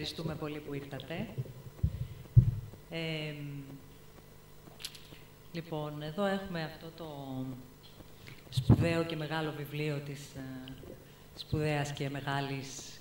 ευχαριστούμε πολύ που ήρθατε. Ε, λοιπόν, εδώ έχουμε αυτό το σπουδαίο και μεγάλο βιβλίο της ε, σπουδαίας και μεγάλης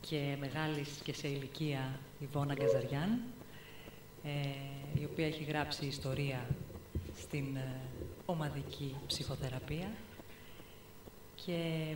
και μεγάλης και σε ηλικία Ιβώνα Γκαζαριάν, ε, η οποία έχει γράψει ιστορία στην ε, ομαδική ψυχοθεραπεία. Και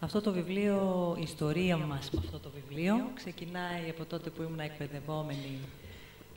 αυτό το βιβλίο, η ιστορία μας με αυτό το βιβλίο, ξεκινάει από τότε που ήμουν εκπαιδευόμενη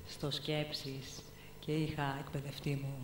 στο Σκέψεις και είχα εκπαιδευτεί μου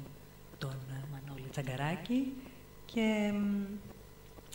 τον Μανώλη Τσαγκαράκη και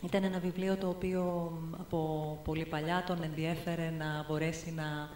ήταν ένα βιβλίο το οποίο από πολύ παλιά τον ενδιέφερε να μπορέσει να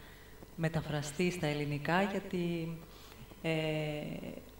μεταφραστεί στα ελληνικά γιατί ε,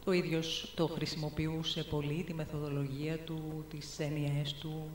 ο ίδιος το χρησιμοποιούσε πολύ, τη μεθοδολογία του, τις έννοιες του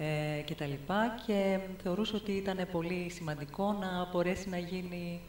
ε, και τα λοιπά και θεωρούσε ότι ήταν πολύ σημαντικό να μπορέσει να γίνει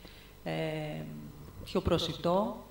ε, πιο προσιτό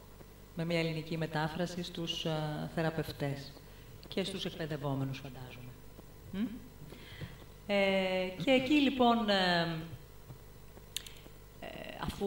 με μια ελληνική μετάφραση στους ε, θεραπευτές και στους εκπαιδευόμενους, φαντάζομαι. Ε, και εκεί, λοιπόν, ε, ε, αφού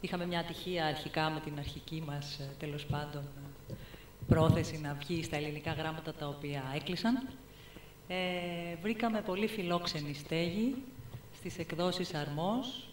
είχαμε μια ατυχία αρχικά με την αρχική μας, τέλος πάντων, πρόθεση να βγει στα ελληνικά γράμματα τα οποία έκλεισαν, βρήκαμε πολύ φιλόξενη στέγη στις εκδόσεις Αρμός,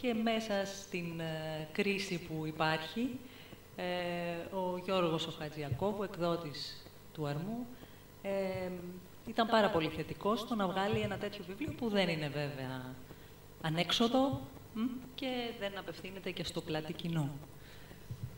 και μέσα στην ε, κρίση που υπάρχει, ε, ο Γιώργος ο Χατζιακόβου, εκδότης του Αρμού, ε, ήταν πάρα πολύ θετικός στο να βγάλει ένα τέτοιο βιβλίο που δεν είναι βέβαια ανέξοδο και δεν απευθύνεται και στο πλάτη κοινό.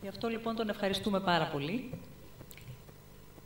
Γι' αυτό λοιπόν τον ευχαριστούμε πάρα πολύ.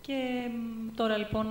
Και τώρα λοιπόν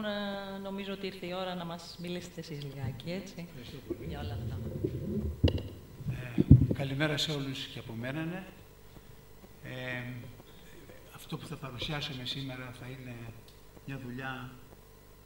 νομίζω ότι ήρθε η ώρα να μας μιλήσετε εσείς λιγάκι, έτσι, για όλα αυτά. Καλημέρα σε όλους και από μένα. Ναι. Ε, αυτό που θα παρουσιάσουμε σήμερα θα είναι μια δουλειά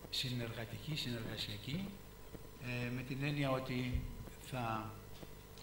συνεργατική, συνεργασιακή, ε, με την έννοια ότι θα,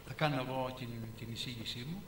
θα κάνω εγώ την, την εισήγησή μου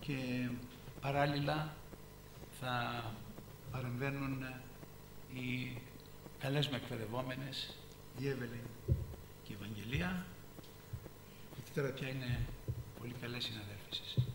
και παράλληλα θα παρεμβαίνουν οι καλές με εκπαιδευόμενες, η Εύελη και η Ευαγγελία, γιατί τώρα πια είναι πολύ καλές συναδέλφες εσύ.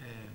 Ε,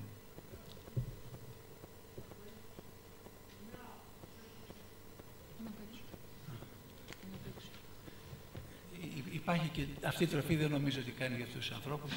υπάρχει και αυτή η τροφή δεν νομίζω ότι κάνει για αυτούς τους ανθρώπους.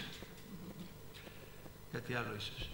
Κάτι άλλο ίσως.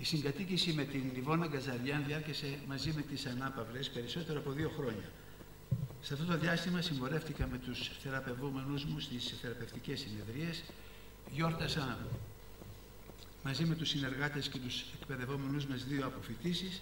Η συγκατοίκηση με την Ιβώνα Γκαζαριάν διάρκεσε μαζί με τις ανάπαυλες περισσότερο από δύο χρόνια. Σε αυτό το διάστημα συμπορεύτηκα με τους θεραπευόμενους μου στις θεραπευτικές συνεδρίες, γιόρτασα μαζί με τους συνεργάτες και τους εκπαιδευόμενους μας δύο αποφοιτήσεις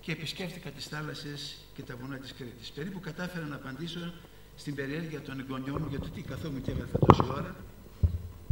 και επισκέφτηκα τις θάλασσες και τα βουνά της Κρήτης. Περίπου κατάφερα να απαντήσω στην περιέργεια των εγγονιών μου για το τι καθόμουν και έβαλα τόση ώρα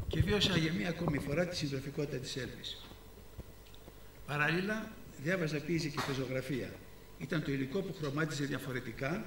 και βίωσα για μία ακόμη φορά τη συντροφικότητα της Έλβης. Παράλληλα, διάβαζα ποίηση και πεζογραφία. Ήταν το υλικό που χρωμάτιζε διαφορετικά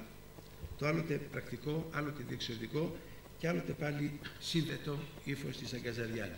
το άλλοτε πρακτικό, άλλοτε διεξοδικό και άλλοτε πάλι σύνδετο ύφος της Αγκαζαριάνης.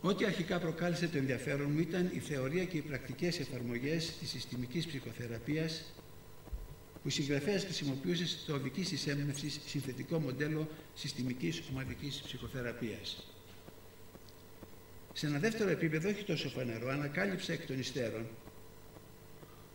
Ό,τι αρχικά προκάλεσε το ενδιαφέρον μου ήταν η θεωρία και οι πρακτικές εφαρμογές της συστημικής ψυχοθεραπείας που η συγγραφέας χρησιμοποιούσε στο οδικής της έμπνευσης συνθετικό μοντέλο συστημικής ομαδικής ψυχοθεραπείας. Σε ένα δεύτερο επίπεδο, όχι τόσο φανερό, ανακάλυψα εκ των υστέρων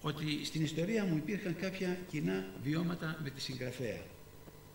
ότι στην ιστορία μου υπήρχαν κάποια κοινά βιώματα με τη συγγραφέα.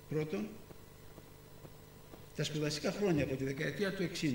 Πρώτον, τα σπουδαστικά χρόνια από τη δεκαετία του 60,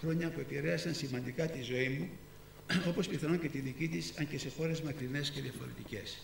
χρόνια που επηρέασαν σημαντικά τη ζωή μου, όπως πιθανόν και τη δική της, αν και σε χώρες μακρινές και διαφορετικές.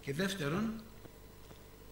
Και δεύτερον,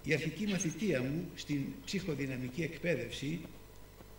η αρχική μαθητεία μου στην ψυχοδυναμική εκπαίδευση,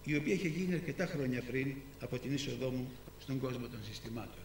η οποία είχε γίνει αρκετά χρόνια πριν από την είσοδό μου στον κόσμο των συστημάτων.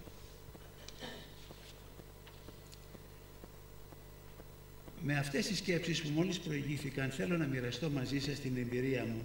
Με αυτές τις σκέψεις που μόλις προηγήθηκαν θέλω να μοιραστώ μαζί σας την εμπειρία μου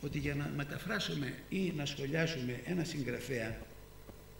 ότι για να μεταφράσουμε ή να σχολιάσουμε ένα συγγραφέα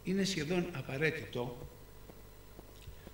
είναι σχεδόν απαραίτητο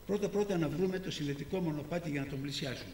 πρώτα πρώτα να βρούμε το συνδετικό μονοπάτι για να τον πλησιάσουμε.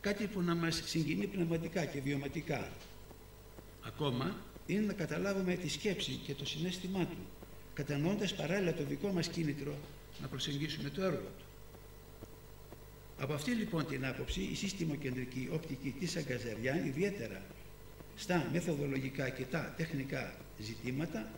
Κάτι που να μας συγκινεί πνευματικά και βιωματικά. Ακόμα είναι να καταλάβουμε τη σκέψη και το συνέστημά του, κατανοώντας παράλληλα το δικό μας κίνητρο να προσεγγίσουμε το έργο του. Από αυτή λοιπόν την άποψη η σύστημο-κεντρική οπτική της Αγκαζαριάν ιδιαίτερα στα μεθοδολογικά και τα τεχνικά ζητήματα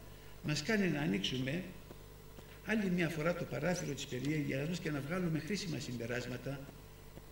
μας κάνει να ανοίξουμε άλλη μια φορά το παράθυρο της περιέργειάς μας και να βγάλουμε χρήσιμα συμπεράσματα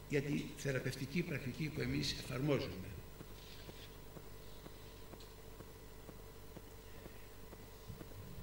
για τη θεραπευτική πρακτική που εμείς εφαρμόζουμε.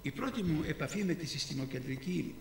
Η πρώτη μου επαφή με τη συστημοκεντρική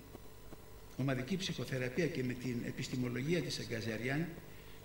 ομαδική ψυχοθεραπεία και με την επιστημολογία της Αγκαζαριάν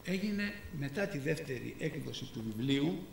έγινε μετά τη δεύτερη έκδοση του βιβλίου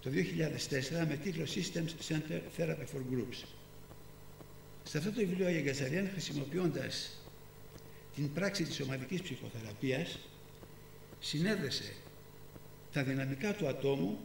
το 2004 με τίτλο Systems Center Therapy for Groups. Σε αυτό το βιβλίο η Αγκαζαριάν χρησιμοποιώντας την πράξη της ομαδικής ψυχοθεραπείας συνέδεσε τα δυναμικά του ατόμου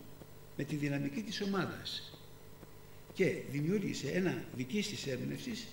με τη δυναμική της ομάδας και δημιούργησε ένα δική της έμπνευσης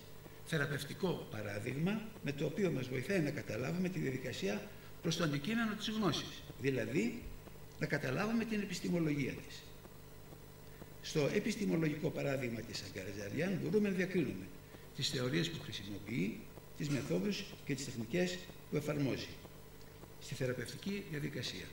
θεραπευτικό παράδειγμα με το οποίο μας βοηθάει να καταλάβουμε τη διαδικασία προς το αντικείμενο της γνώσης, δηλαδή να καταλάβουμε την επιστημολογία της. Στο επιστημολογικό παράδειγμα της Αγκαραζαριάν μπορούμε να διακρίνουμε τις θεωρίες που χρησιμοποιεί, τις μεθόδους και τις τεχνικές που εφαρμόζει στη θεραπευτική διαδικασία.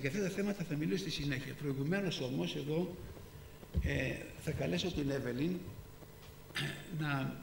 Για αυτά τα θέματα θα μιλήσω στη συνέχεια. Προηγουμένως όμως εδώ ε, θα καλέσω την Εύελιν να,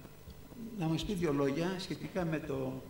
να μας πει δύο λόγια σχετικά με το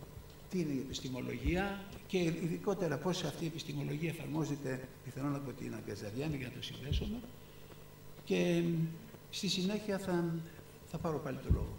τι είναι η επιστημολογία και ειδικότερα πώς αυτή η επιστημολογία εφαρμόζεται πιθανόν από την Αγκαζαριάνη για να το συνδέσουμε και στη συνέχεια θα, θα πάρω πάλι το λόγο.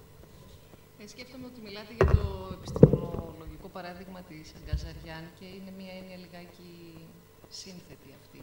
Ε, σκέφτομαι ότι μιλάτε για το επιστημολογικό παράδειγμα της Αγκαζαριάν και είναι μια έννοια λιγάκι σύνθετη αυτή.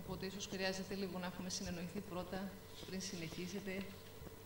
Οπότε ίσως χρειάζεται λίγο να έχουμε συνεννοηθεί πρώτα πριν συνεχίσετε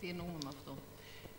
τι εννοούμε με αυτό.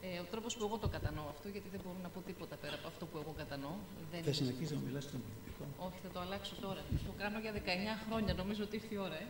Ε, ο τρόπος που εγώ το κατανοώ αυτό, γιατί δεν μπορώ να πω τίποτα πέρα από αυτό που εγώ κατανοώ. Δεν... Θα συνεχίσει να μιλάς στον πολιτικό. Όχι, θα το αλλάξω τώρα. Το κάνω για 19 χρόνια, νομίζω ότι ήρθε η ώρα. Ε.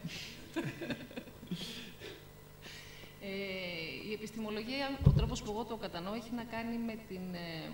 ε, η επιστημολογία, ο τρόπος που εγώ το κατανοώ, έχει να κάνει με την ε,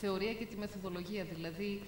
θεωρία και τη μεθοδολογία. Δηλαδή,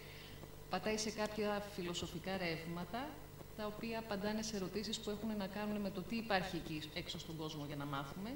πατάει σε κάποια φιλοσοφικά ρεύματα τα οποία απαντάνε σε ερωτήσεις που έχουν να κάνουν με το τι υπάρχει εκεί έξω στον κόσμο για να μάθουμε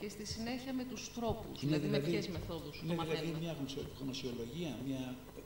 και στη συνέχεια με τους τρόπους, δηλαδή, δηλαδή, με ποιες μεθόδους είναι το δηλαδή μια γνωσιολογία, μια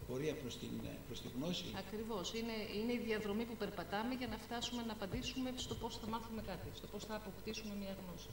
πορεία προς την, προς τη γνώση. Ακριβώς. Είναι, είναι η διαδρομή που περπατάμε για να φτάσουμε να απαντήσουμε στο πώς θα μάθουμε κάτι, στο πώς θα αποκτήσουμε μια γνώση.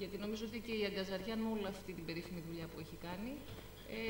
Γιατί νομίζω ότι και η Αγκαζαριά με όλη αυτή την περίφημη δουλειά που έχει κάνει, ε,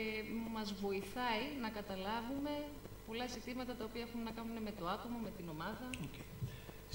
μας βοηθάει να καταλάβουμε πολλά ζητήματα τα οποία έχουν να κάνουν με το άτομο, με την ομάδα. Okay.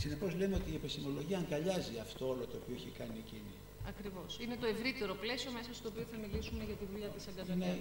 Συνεπώς λέμε ότι η επιστημολογία αγκαλιάζει αυτό όλο το οποίο έχει κάνει εκείνη. Ακριβώς. Είναι το ευρύτερο πλαίσιο μέσα στο οποίο θα μιλήσουμε για τη δουλειά της Αγκαζακιά. Είναι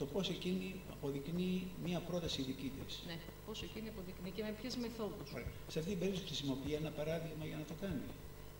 το πώς εκείνη αποδεικνύει μία πρόταση δική της. Ναι, πώς εκείνη αποδεικνύει και με ποιες μεθόδους. Σε αυτή την περίπτωση χρησιμοποιεί ένα παράδειγμα για να το κάνει.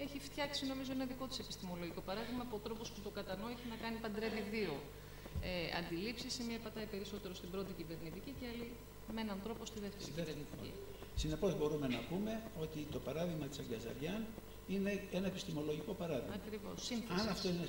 Έχει φτιάξει νομίζω ένα δικό της επιστημολογικό παράδειγμα που ο τρόπο που το κατανοεί έχει να κάνει παντρεύει δύο ε, αντιλήψεις. Η μία πατάει περισσότερο στην πρώτη κυβερνητική και άλλη με έναν τρόπο στη δεύτερη κυβερνητική. Συνεπώς μπορούμε να πούμε ότι το παράδειγμα της Αγκαζαριάν είναι ένα επιστημολογικό παράδειγμα. Ακριβώς. Αν αυτό είναι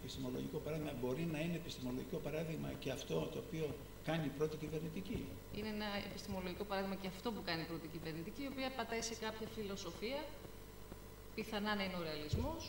επιστημολογικό παράδειγμα, μπορεί να είναι επιστημολογικό παράδειγμα και αυτό το οποίο κάνει η πρώτη κυβερνητική. Είναι ένα επιστημολογικό παράδειγμα και αυτό που κάνει η πρώτη κυβερνητική, η οποία πατάει σε κάποια φιλοσοφία. Πιθανά να είναι ο ρεαλισμός.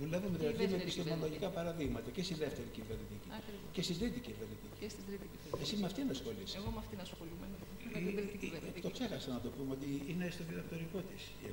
Δουλεύουμε δηλαδή με επιστημολογικά παραδείγματα και στη δεύτερη κυβερνητική. Ακριβώς. Και στην τρίτη κυβερνητική. Και στην τρίτη κυβερνητική. Εσύ με αυτήν ασχολείσαι. Εγώ με αυτήν ασχολούμαι. Με την τρίτη κυβερνητική. Το ξέχασα να το πούμε ότι είναι στο διδακτορικό της η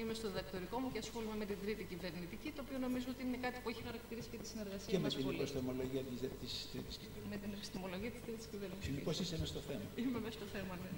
Είμαι στο διδακτορικό μου και ασχολούμαι με την τρίτη κυβερνητική, το οποίο νομίζω ότι είναι κάτι που έχει χαρακτηρίσει και τη συνεργασία και με την επιστημολογία της τρίτης κυβερνητικής. Με την επιστημολογία της τρίτης κυβερνητικής. Συνεπώς είσαι μέσα στο θέμα. Είμαι μέσα στο θέμα, ναι.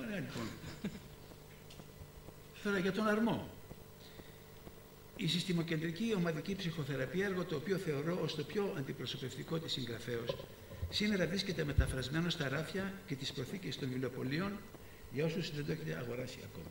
Ωραία λοιπόν. Τώρα για τον αρμό. Η συστημοκεντρική ομαδική ψυχοθεραπεία, έργο το οποίο θεωρώ ως το πιο αντιπροσωπευτικό της συγγραφέως, σήμερα βρίσκεται μεταφρασμένο στα ράφια και τις προθήκες των βιβλιοπολίων για όσους δεν το έχετε αγοράσει ακόμα.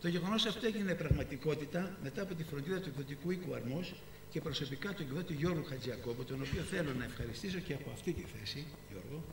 Το γεγονός αυτό έγινε πραγματικότητα μετά από τη φροντίδα του εκδοτικού οίκου Αρμός και προσωπικά του εκδότη Γιώργου Χατζιακόμπου, τον οποίο θέλω να ευχαριστήσω και από αυτή τη θέση, Γιώργο,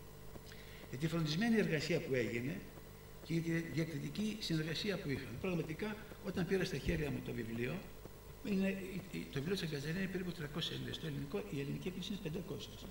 για τη φροντισμένη εργασία που έγινε και για τη διακριτική συνεργασία που είχαν. Πραγματικά, όταν πήρα στα χέρια μου το βιβλίο, είναι, το βιβλίο της Αγκαζαρία είναι περίπου 300 σελίδες. Το ελληνικό, η ελληνική επίσης είναι 500.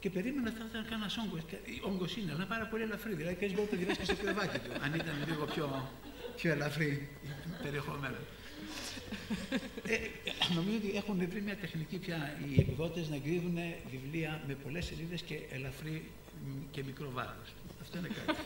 και περίμενα θα ήταν κανένας όγκος. Όγκος είναι, αλλά πάρα πολύ ελαφρύ. Δηλαδή, κανεί μπορεί να το διδάσκει στο κρεβάτι του, αν ήταν λίγο πιο, πιο ελαφρύ περιεχομένο. ε, νομίζω ότι έχουν βρει μια τεχνική πια οι εκδότε να εκδίδουν βιβλία με πολλές σελίδες και ελαφρύ και μικρό βάρος. Αυτό είναι κάτι.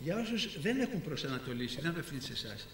Για όσους δεν έχουν προσανατολίσει, δεν απευθύνει σε εσάς,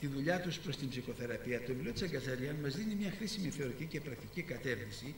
τη δουλειά τους προς την ψυχοθεραπεία, το βιβλίο της Αγκαζαριάν μας δίνει μια χρήσιμη θεωρική και πρακτική κατεύθυνση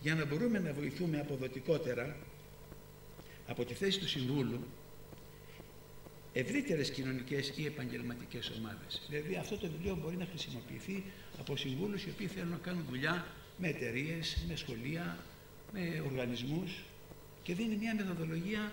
για να μπορούμε να βοηθούμε αποδοτικότερα από τη θέση του Συμβούλου ευρύτερες κοινωνικές ή επαγγελματικές ομάδες. Δηλαδή αυτό το βιβλίο μπορεί να χρησιμοποιηθεί από συμβούλους οι οποίοι θέλουν να κάνουν δουλειά με εταιρείες, με σχολεία, με οργανισμούς και δίνει μια μεθοδολογία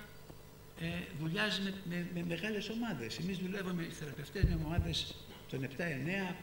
ε, δουλειά με, με, με μεγάλες ομάδες. Εμείς δουλεύαμε οι θεραπευτές με ομάδες των 7-9,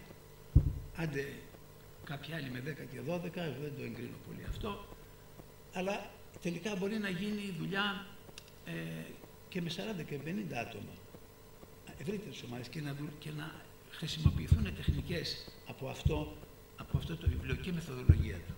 άντε κάποιοι άλλοι με 10 και 12, εγώ δεν το εγκρίνω πολύ αυτό, αλλά τελικά μπορεί να γίνει δουλειά ε, και με 40 και 50 άτομα, ευρύτερες ομάδες και να, και να χρησιμοποιηθούν τεχνικές από αυτό, από αυτό το βιβλίο και η μεθοδολογία του.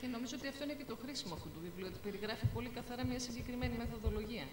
Και νομίζω ότι αυτό είναι και το χρήσιμο αυτού του βιβλίου, ότι περιγράφει πολύ καθαρά μια συγκεκριμένη μεθοδολογία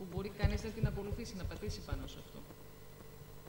που μπορεί κανείς να την ακολουθήσει, να πατήσει πάνω σε αυτό.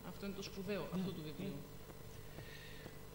Αυτό είναι το σπουδαίο αυτού του βιβλίου.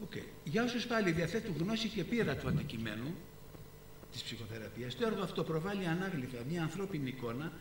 Okay. Για όσους πάλι διαθέτουν γνώση και πείρα του αντικειμένου της ψυχοθεραπείας, το έργο αυτό προβάλλει ανάγλυφα μια ανθρώπινη εικόνα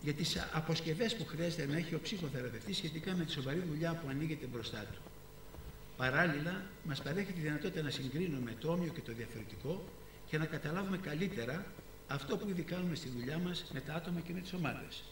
για τις αποσκευές που χρειάζεται να έχει ο ψυχοθεραπευτής σχετικά με τη σοβαρή δουλειά που ανοίγεται μπροστά του. Παράλληλα, μας παρέχει τη δυνατότητα να συγκρίνουμε το όμοιο και το διαφορετικό και να καταλάβουμε καλύτερα αυτό που ήδη κάνουμε στη δουλειά μας με τα άτομα και με τις ομάδες.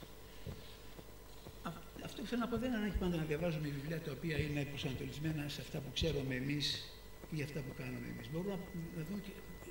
Αυτό που θέλω να πω δεν είναι ανάγκη πάντα να διαβάζουμε βιβλία τα οποία είναι προσανατολισμένα σε αυτά που ξέρουμε εμείς ή για αυτά που κάνουμε εμείς. Μπορούμε να δούμε και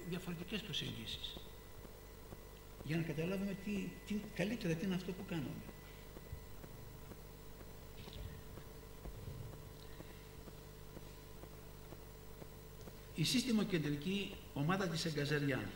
διαφορετικές προσεγγίσεις. Για να καταλάβουμε τι, τι, καλύτερα τι είναι αυτό που κάνουμε. Η σύστημα κεντρική ομάδα της Εγκαζαριάν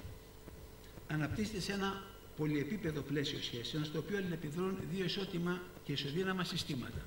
αναπτύσσεται σε ένα πολυεπίπεδο πλαίσιο σχέσεων στο οποίο αλληλεπιδρούν δύο ισότιμα και ισοδύναμα συστήματα.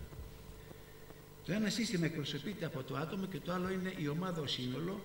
Το ένα σύστημα εκπροσωπείται από το άτομο και το άλλο είναι η ομάδα ως σύνολο,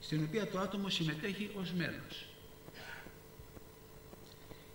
στην οποία το άτομο συμμετέχει ως μέλος.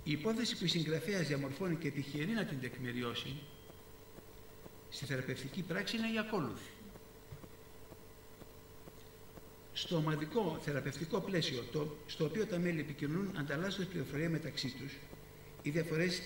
Η υπόθεση που η συγγραφέας διαμορφώνει και επιχειρεί να την τεκμηριώσει στη θεραπευτική πράξη είναι η ακόλουθη. Στο ομαδικό θεραπευτικό πλαίσιο, το, στο οποίο τα μέλη επικοινωνούν ανταλλάσσοντας πληροφορία μεταξύ τους, οι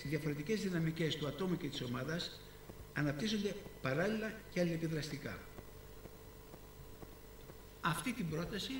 διαφορετικές δυναμικές του ατόμου και της ομάδας αναπτύσσονται παράλληλα και αλληλεπιδραστικά. Αυτή την πρόταση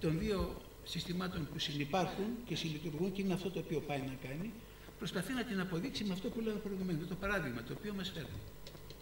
των δύο συστημάτων που συνεπάρχουν και συλλειτουργούν και είναι αυτό το οποίο πάει να κάνει, προσπαθεί να την αποδείξει με αυτό που λέω προηγουμένως, το παράδειγμα το οποίο μας φέρνει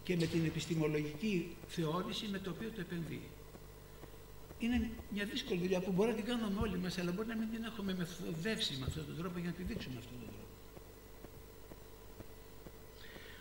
και με την επιστημολογική θεώρηση με το οποίο το επενδύει είναι μια δύσκολη δουλειά που μπορεί να την κάνουμε όλοι μας, αλλά μπορεί να μην την έχουμε μεθοδεύσει με αυτόν τον τρόπο για να τη δείξουμε αυτόν τον τρόπο.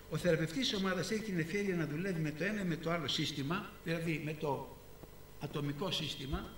Ο θεραπευτής της ομάδας έχει την ευκαιρία να δουλεύει με το ένα ή με το άλλο σύστημα, δηλαδή με το ατομικό σύστημα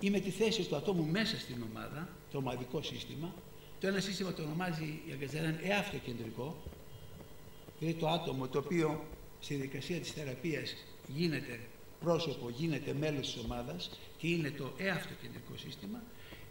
ή με τη θέση του ατόμου μέσα στην ομάδα, το ομαδικό σύστημα. Το ένα σύστημα το ονομάζει η Αγκαζαράν εαυτοκεντρικό, δηλαδή το άτομο το οποίο στη δικασία της θεραπείας γίνεται πρόσωπο γίνεται μέλος της ομάδας και είναι το εαυτοκεντρικό σύστημα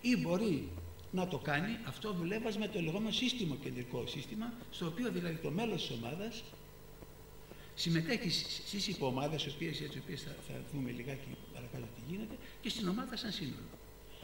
ή μπορεί να το κάνει αυτό δουλεύοντας με το λεγόμενο σύστημα κεντρικό σύστημα στο οποίο δηλαδή το μέλος της ομάδας συμμετέχει στις υποομάδες οι οποίες, τις οποίες θα, θα δούμε λιγάκι παρακάτω τι γίνεται και στην ομάδα σαν σύνολο.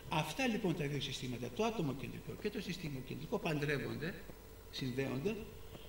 Αυτά λοιπόν τα δύο συστήματα, το άτομο κεντρικό και το σύστημα κεντρικό παντρεύονται, συνδέονται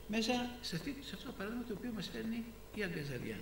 μέσα σε, αυτή, σε αυτό το παράδειγμα το οποίο μας φέρνει η Αγκαζαριάν.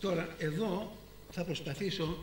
Τώρα, εδώ θα προσπαθήσω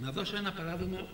να δώσω ένα παράδειγμα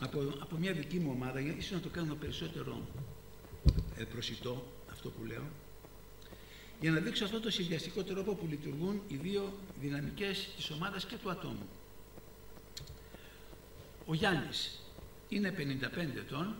από, από μια δική μου ομάδα, ίσως να το κάνω περισσότερο ε, προσιτό, αυτό που λέω, για να δείξω αυτό το συνδυαστικό τρόπο που λειτουργούν οι δύο δυναμικές της ομάδας και του ατόμου. Ο Γιάννης είναι 55 ετών,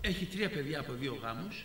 έχει τρία παιδιά από δύο γάμους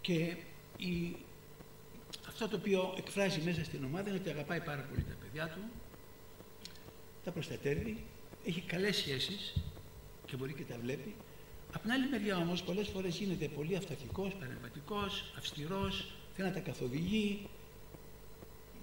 και η, αυτό το οποίο εκφράζει μέσα στην ομάδα είναι ότι αγαπάει πάρα πολύ τα παιδιά του, τα προστατεύει, έχει καλές σχέσεις και μπορεί και τα βλέπει. Απ' την άλλη μεριά όμως πολλές φορές γίνεται πολύ αυταρχικός, παρεμβατικός, αυστηρός, θέλει να τα καθοδηγεί,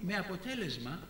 με αποτέλεσμα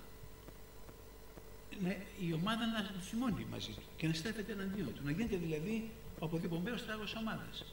ναι, η ομάδα να θυμώνει μαζί του και να στέφεται εναντίον του. Να γίνεται δηλαδή ο αποδιπομπαίος τράγος ομάδας.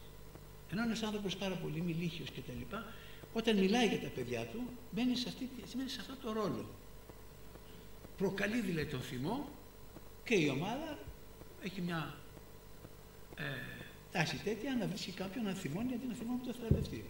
Ενώ ένας άνθρωπος πάρα πολύ μιλήχιος κτλ. Όταν μιλάει για τα παιδιά του, μπαίνει σε, αυτή, σε αυτό το ρόλο. Προκαλεί δηλαδή τον θυμό και η ομάδα έχει μια ε, τάση τέτοια να βρίσκει κάποιον να θυμώνει αντί να θυμώνει το θεραπευτή.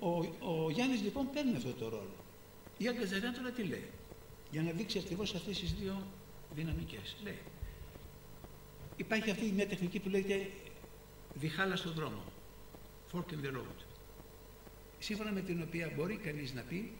ο, ο Γιάννης λοιπόν παίρνει αυτό το ρόλο. Η Αγκαζαριά τώρα τι λέει, για να δείξει ακριβώς αυτές τις δύο δυναμικές. Λέει, υπάρχει αυτή μια τεχνική που λέγεται διχάλα στον δρόμο, fork in the road, σύμφωνα με την οποία μπορεί κανείς να πει,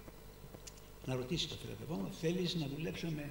να ρωτήσει το θεραπευόμενο, θέλεις να δουλέψουμε,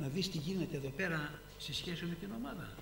να δεις τι γίνεται εδώ πέρα σε σχέση με την ομάδα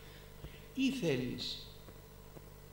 ή θέλεις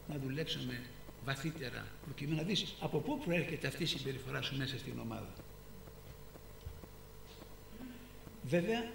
να δουλέψουμε βαθύτερα προκειμένου να δεις από πού προέρχεται αυτή η συμπεριφορά σου μέσα στην ομάδα. Βέβαια,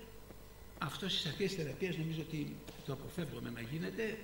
αυτό στις αρχές της θεραπείας νομίζω ότι το αποφεύγουμε να γίνεται.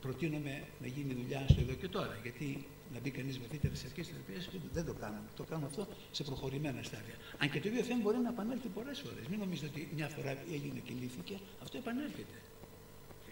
Προτείνουμε να γίνει δουλειά στο εδώ και τώρα, γιατί να μπει κανείς βαθύτερα στι αρχές της θεραπείας δεν το κάνουμε. Το κάνουμε αυτό σε προχωρημένα στάδια. Αν και το ίδιο θέμα μπορεί να επανέλθει πολλές φορές. Μην νομίζετε ότι μια φορά έγινε και λύθηκε, αυτό επανέρχεται.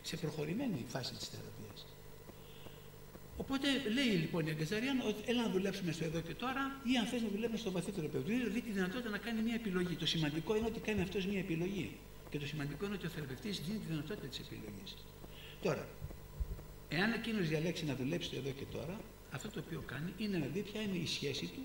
Σε προχωρημένη φάση της θεραπείας. Οπότε λέει λοιπόν η Αγκαζαριάν ότι έλα να δουλέψουμε στο εδώ και τώρα ή αν θες να δουλέψουμε στο βαθύτερο επίπεδο. Δηλαδή τη δυνατότητα να κάνει μια επιλογή. Το σημαντικό είναι ότι κάνει αυτός μια επιλογή. Και το σημαντικό είναι ότι ο θεραπευτής δίνει τη δυνατότητα της επιλογής. Τώρα, εάν εκείνος διαλέξει να δουλέψει το εδώ και τώρα, αυτό το οποίο κάνει είναι να δει ποια είναι η σχέση του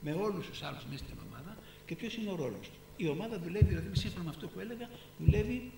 με όλους τους άλλους μέσα στην ομάδα και ποιος είναι ο ρόλος του. Η ομάδα δουλεύει, δηλαδή σύμφωνα με αυτό που έλεγα, δουλεύει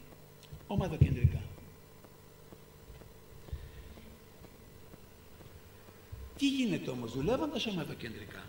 ομαδοκεντρικά. Τι γίνεται όμως δουλεύοντας ομαδοκεντρικά.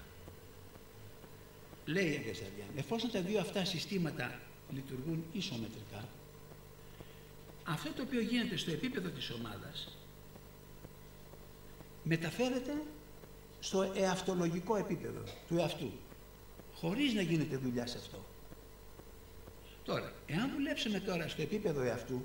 Λέει η Αγκαζαριάν, εφόσον τα δύο αυτά συστήματα λειτουργούν ισομετρικά, αυτό το οποίο γίνεται στο επίπεδο της ομάδας μεταφέρεται στο εαυτολογικό επίπεδο του εαυτού, χωρίς να γίνεται δουλειά σε αυτό. Τώρα, εάν δουλέψουμε τώρα στο επίπεδο εαυτού,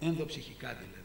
ενδοψυχικά δηλαδή,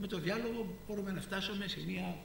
με το διάλογο μπορούμε να φτάσουμε σε μια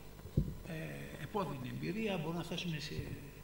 ε, επώδυνη εμπειρία, μπορούμε να φτάσουμε σε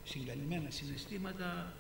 συγκαλυμμένα συναισθήματα,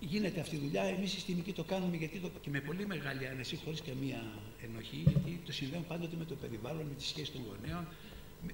γίνεται αυτή η δουλειά. Εμείς οι συστημικοί το κάνουμε γιατί το, και με πολύ μεγάλη άνεση, χωρίς καμία ενοχή, γιατί το συνδέουμε πάντοτε με το περιβάλλον, με τη σχέση των γονέων.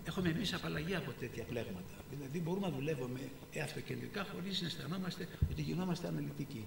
Έχουμε εμείς απαλλαγή από τέτοια πλέγματα. Δηλαδή, μπορούμε να δουλεύουμε αυτοκεντρικά χωρίς να αισθανόμαστε ότι γινόμαστε αναλυτικοί.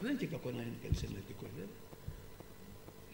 Δεν είναι και κακό να είναι κανεί αναλυτικό, βέβαια.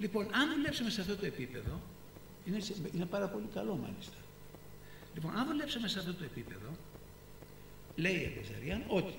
Λοιπόν, αν δουλέψουμε σε αυτό το επίπεδο, είναι, είναι πάρα πολύ καλό μάλιστα. Λοιπόν, αν δουλέψουμε σε αυτό το επίπεδο, λέει η Αγκαζαριάν ότι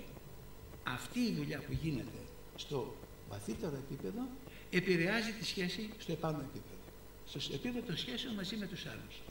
αυτή η δουλειά που γίνεται στο βαθύτερο επίπεδο επηρεάζει τη σχέση στο επάνω επίπεδο. Στο επίπεδο των σχέσεων μαζί με τους άλλους.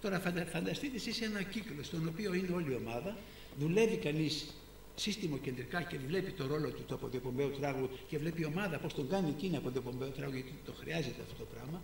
Τώρα φανταστείτε εσείς ένα κύκλο στον οποίο είναι όλη η ομάδα, δουλεύει κανείς σύστημα κεντρικά και βλέπει το ρόλο του το αποδιοπομπαίο τράγου και βλέπει η ομάδα πώς τον κάνει εκείνη αποδιοπομπαίο τράγου γιατί το χρειάζεται αυτό το πράγμα,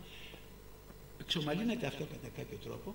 εξομαλύνεται αυτό κατά κάποιο τρόπο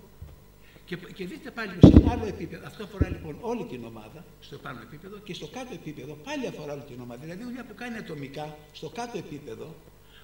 και, και δείτε πάλι σε ένα άλλο επίπεδο. Αυτό αφορά λοιπόν όλη την ομάδα στο πάνω επίπεδο και στο κάτω επίπεδο πάλι αφορά όλη την ομάδα. Δηλαδή δουλειά που κάνει ατομικά στο κάτω επίπεδο,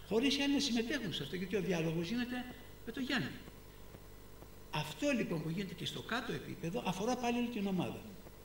χωρίς οι να συμμετέχουν σε αυτό, γιατί ο διάλογος γίνεται με τον Γιάννη. Αυτό λοιπόν που γίνεται και στο κάτω επίπεδο αφορά πάλι όλη την ομάδα.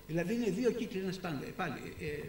Δηλαδή είναι δύο κύκλοι, ένας πάνω, πάλι, ε,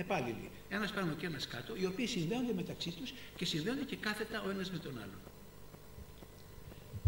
επάλληλοι, ένας πάνω και ένας κάτω, οι οποίοι συνδέονται μεταξύ τους και συνδέονται και κάθετα ο ένας με τον άλλο.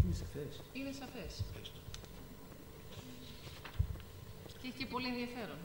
Είναι σαφές. Είναι σαφές. Και έχει και πολύ ενδιαφέρον.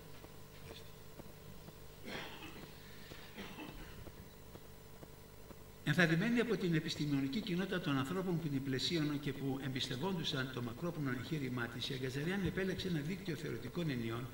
Ενθαρρυμένοι από την επιστημονική κοινότητα των ανθρώπων που την πλαισίωναν και που εμπιστευόντουσαν το μακρόπνο εγχείρημά της, η Αγκαζαριάν επέλεξε ένα δίκτυο θεωρητικών ενιών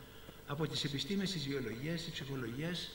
από τις επιστήμες της βιολογίας, της ψυχολογίας,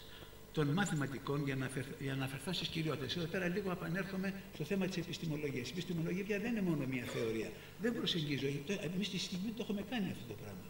των μαθηματικών για να, για να αναφερθώ στις κυριότητες. Εδώ πέρα λίγο επανέρχομαι στο θέμα της επιστημολογίας. Η επιστημολογία δεν είναι μόνο μία θεωρία. Δεν προσεγγίζω. Εμείς στη στιγμή το έχουμε κάνει αυτό το πράγμα.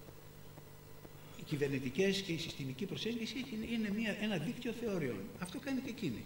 Οι κυβερνητικές και η συστημική προσέγγιση είναι μια, ένα δίκτυο θεωριών. Αυτό κάνει και εκείνη.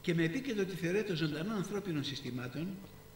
Και με επίκεντρο τη θεωρία των ζωντανών ανθρώπινων συστημάτων,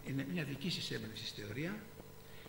είναι μια δική συστέμευση θεωρία,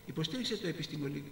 υποστήριξε το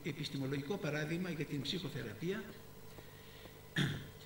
επιστημολογικό παράδειγμα για την ψυχοθεραπεία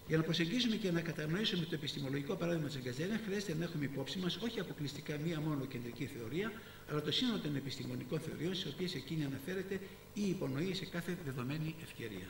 για να προσεγγίσουμε και να κατανοήσουμε το επιστημολογικό παράδειγμα της Αγκαζέρια, χρειάζεται να έχουμε υπόψη μας όχι αποκλειστικά μία μόνο κεντρική θεωρία, αλλά το σύνολο των επιστημονικών θεωριών, στις οποίες εκείνη αναφέρεται ή υπονοεί σε κάθε δεδομένη ευκαιρία.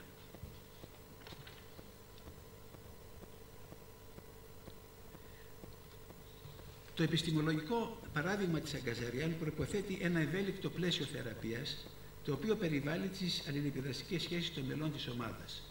Το επιστημολογικό παράδειγμα της Αγκαζαριάν προποθέτει ένα ευέλικτο πλαίσιο θεραπείας, το οποίο περιβάλλει τις αλληλεπιδραστικές σχέσεις των μελών της ομάδας.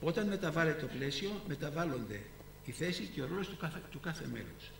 Όταν μεταβάλλεται το πλαίσιο, μεταβάλλονται η θέση και ο ρόλος του κάθε, του κάθε μέλους.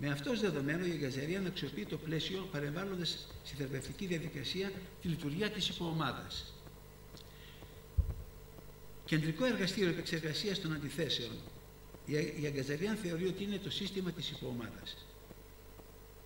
Με αυτό ως δεδομένο η Αγκαζαριάν αξιοποιεί το πλαίσιο παρεμβάλλοντας στη θεραπευτική διαδικασία τη λειτουργία της υποομάδας. Κεντρικό εργαστήριο επεξεργασίας των αντιθέσεων η Αγκαζαριάν θεωρεί ότι είναι το σύστημα της υποομάδας.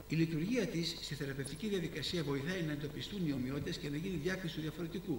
Η λειτουργία της στη θεραπευτική διαδικασία βοηθάει να εντοπιστούν οι ομοιότητες και να γίνει διάκριση του διαφορετικού.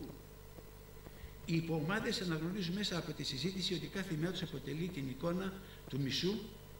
Οι υποομάδες αναγνωρίζουν μέσα από τη συζήτηση ότι κάθε μία τους αποτελεί την εικόνα του μισού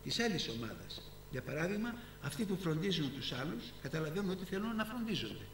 της άλλης ομάδας. Για παράδειγμα, αυτοί που φροντίζουν τους άλλους καταλαβαίνουν ότι θέλουν να φροντίζονται.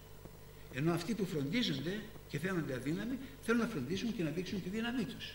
Ενώ αυτοί που φροντίζονται και φαίνονται αδύναμοι θέλουν να φροντίσουν και να δείξουν τη δύναμή τους.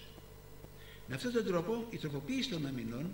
Με αυτόν τον τρόπο η τροποποίηση των αμυνών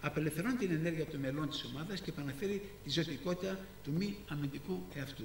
απελευθερώνει την ενέργεια των μελών της ομάδας και επαναφέρει τη ζωτικότητα του μη αμυντικού εαυτού.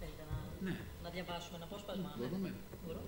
Θέλετε να, Ναι, να διαβάσουμε ένα απόσπασμα. ναι. μπορούμε. Μπορώ.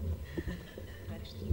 Ευχαριστώ.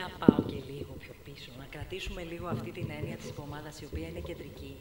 Να πάω και λίγο πιο πίσω, να κρατήσουμε λίγο αυτή την έννοια της υπομάδας η οποία είναι κεντρική.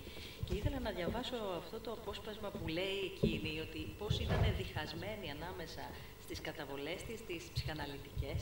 Και ήθελα να διαβάσω αυτό το απόσπασμα που λέει εκείνη ότι πώς ήταν διχασμένη ανάμεσα στις καταβολές της, τις ψυχαναλυτικές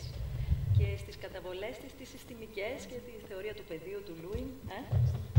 και στις καταβολές της, τις συστημικές και τη θεωρία του πεδίου του Λούιν. Ε;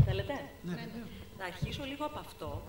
Θέλετε; Ναι, Ναι. βεβαίως. Θα αρχίσω λίγο από αυτό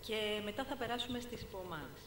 και μετά θα περάσουμε στις υποομάδες.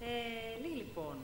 Ε, λέει λοιπόν,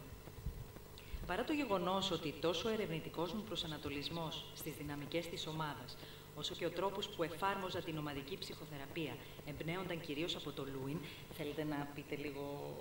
παρά το γεγονός ότι τόσο ο ερευνητικός μου προσανατολισμός στις δυναμικές της ομάδας, όσο και ο τρόπος που εφάρμοζα την ομαδική ψυχοθεραπεία εμπνέονταν κυρίως από το Λούιν, θέλετε να πείτε λίγο...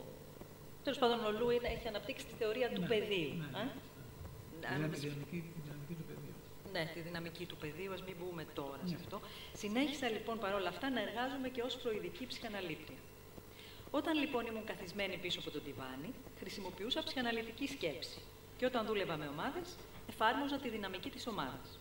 Τέλος πάντων, ο Λούιν έχει αναπτύξει τη θεωρία του Ναι, πεδίου. ναι, ε; ναι. Αν Δυναμική, μας δυναμική, δυναμική του πεδίου. ναι, τη δυναμική του πεδίου, ας μην μπούμε τώρα σε Ναι. αυτό. Συνέχισα λοιπόν παρόλα αυτά να εργάζομαι και ως φροηδική ψυχαναλήτρια. Όταν λοιπόν ήμουν καθισμένη πίσω από τον τιβάνι, χρησιμοποιούσα ψυχαναλυτική σκέψη. Και όταν δούλευα με ομάδες, εφάρμοζα τη δυναμική της ομάδας.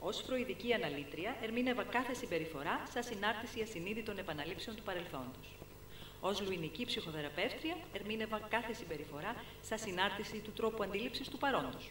Ω φροηδική αναλύτρια, ερμήνευα κάθε συμπεριφορά σαν συνάρτηση ασυνείδητων επαναλήψεων του παρελθόντος. Ω λουινική ψυχοθεραπεύτρια, ερμήνευα κάθε συμπεριφορά σαν συνάρτηση του τρόπου αντίληψης του παρόντος.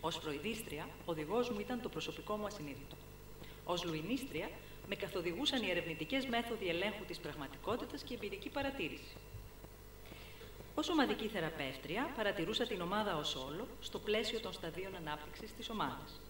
Ω φροηδίστρια, οδηγός μου ήταν το προσωπικό μου ασυνείδητο. Ω λουινίστρια, με καθοδηγούσαν οι ερευνητικές μέθοδοι ελέγχου της πραγματικότητας και η εμπειρική παρατήρηση. Ω ομαδική θεραπεύτρια, παρατηρούσα την ομάδα ως όλο στο πλαίσιο των σταδίων ανάπτυξης της ομάδας.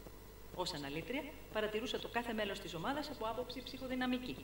Ω αναλύτρια, παρατηρούσα το κάθε μέλος της ομάδας από άποψη ψυχοδυναμική.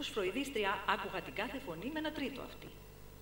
Ω φροηδίστρια, άκουγα την κάθε φωνή με ένα τρίτο αυτή.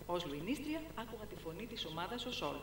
Ω λουινίστρια, άκουγα τη φωνή της ομάδας ως όλο.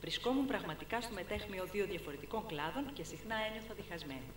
Βρισκόμουν πραγματικά στο μετέχμιο δύο διαφορετικών κλάδων και συχνά ένιωθα διχασμένη.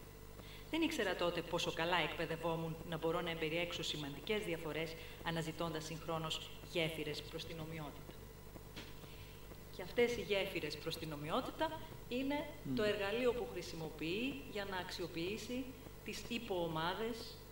Δεν ήξερα τότε πόσο καλά εκπαιδευόμουν να μπορώ να εμπεριέξω σημαντικές διαφορές αναζητώντας συγχρόνως γέφυρες προς την ομοιότητα. Και αυτές οι γέφυρες προς την ομοιότητα είναι το εργαλείο που χρησιμοποιεί για να αξιοποιήσει τις υποομάδες, ε,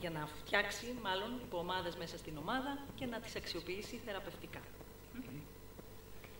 για να φτιάξει μάλλον υποομάδες μέσα στην ομάδα και να τις αξιοποιήσει θεραπευτικά.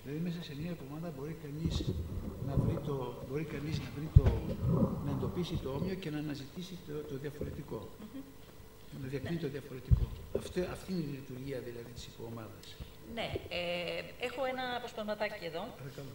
Δηλαδή μέσα σε μια εβδομάδα μπορεί κανείς να βρει το, μπορεί κανείς να, βρει το, να εντοπίσει το όμοιο και να αναζητήσει το, το διαφορετικό. Να διακρίνει το διαφορετικό. Αυτή, αυτή είναι η λειτουργία δηλαδή της υποομάδας. Ναι, ε, έχω ένα αποσπασματάκι εδώ. Παρακαλώ.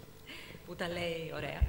που τα λέει ωραία.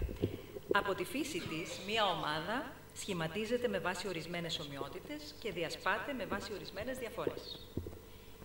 Από τη φύση της, μία ομάδα σχηματίζεται με βάση ορισμένες ομοιότητες και διασπάται με βάση ορισμένες διαφορές.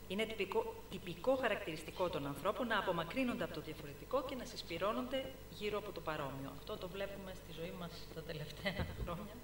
Είναι τυπικό, τυπικό χαρακτηριστικό των ανθρώπων να απομακρύνονται από το διαφορετικό και να συσπυρώνονται γύρω από το παρόμοιο. Αυτό το βλέπουμε στη ζωή μας τα τελευταία χρόνια.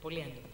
Πολύ έντονο.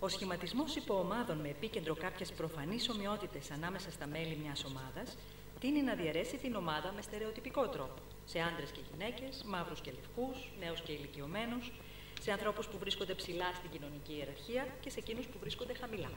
Ο σχηματισμός υποομάδων με επίκεντρο κάποιες προφανείς ομοιότητες ανάμεσα στα μέλη μιας ομάδας τίνει να διαιρέσει την ομάδα με στερεοτυπικό τρόπο. Σε άντρες και γυναίκες, μαύρους και λευκούς, νέους και ηλικιωμένους, σε ανθρώπους που βρίσκονται ψηλά στην κοινωνική ιεραρχία και σε εκείνους που βρίσκονται χαμηλά.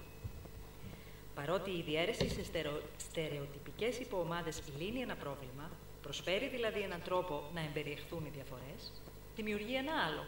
Παρότι η διαίρεση σε στερεο... στερεοτυπικές υποομάδες λύνει ένα πρόβλημα, προσφέρει δηλαδή έναν τρόπο να εμπεριεχθούν οι διαφορές, δημιουργεί ένα άλλο.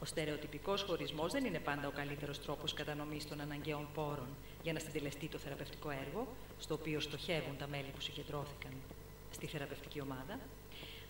Ο στερεοτυπικός χωρισμός δεν είναι πάντα ο καλύτερος τρόπος κατανομής των αναγκαίων πόρων για να συντελεστεί το θεραπευτικό έργο, στο οποίο στοχεύουν τα μέλη που συγκεντρώθηκαν στη θεραπευτική ομάδα.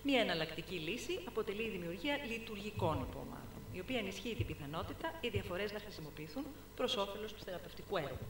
Μία εναλλακτική λύση αποτελεί η δημιουργία λειτουργικών υποομάδων, η οποία ενισχύει την πιθανότητα οι διαφορές να χρησιμοποιηθούν προς όφελος του θεραπευτικού έργου.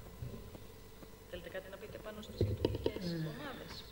Θέλετε κάτι να πείτε πάνω στις λειτουργικέ ε, ομάδες;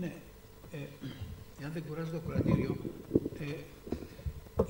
Ναι. Ε, εάν δεν κουράζει το κρατήριο, ε,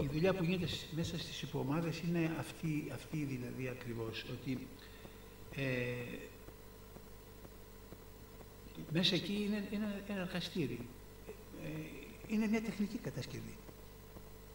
η δουλειά που γίνεται μέσα στις υποομάδες είναι αυτή, αυτή δηλαδή ακριβώς, ότι ε, μέσα εκεί είναι, είναι ένα εργαστήρι. Ε, είναι μια τεχνική κατασκευή.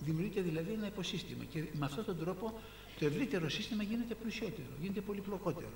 Δημιουργείται δηλαδή ένα υποσύστημα και με αυτόν τον τρόπο το ευρύτερο σύστημα γίνεται πλουσιότερο, γίνεται πολυπλοκότερο.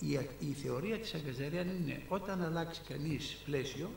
Η, η θεωρία της Αγκαζαριάν είναι όταν αλλάξει κανείς πλαίσιο,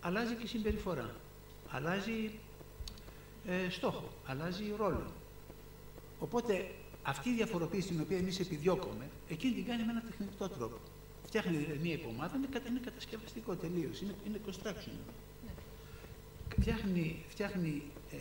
αλλάζει και συμπεριφορά. Αλλάζει ε, στόχο, αλλάζει ρόλο. Οπότε αυτή η διαφοροποίηση την οποία εμείς επιδιώκουμε, εκείνη την κάνει με ένα τεχνικό τρόπο. Φτιάχνει δηλαδή μια υπομάδα, είναι, είναι κατασκευαστικό τελείως, είναι, είναι construction. Φτιάχνει, φτιάχνει ε,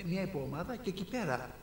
ε, μια υπομάδα και εκεί πέρα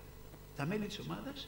τα μέλη της ομάδας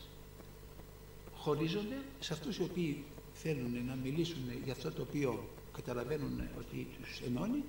χωρίζονται σε αυτούς οι οποίοι θέλουν να μιλήσουν για αυτό το οποίο καταλαβαίνουν ότι τους ενώνει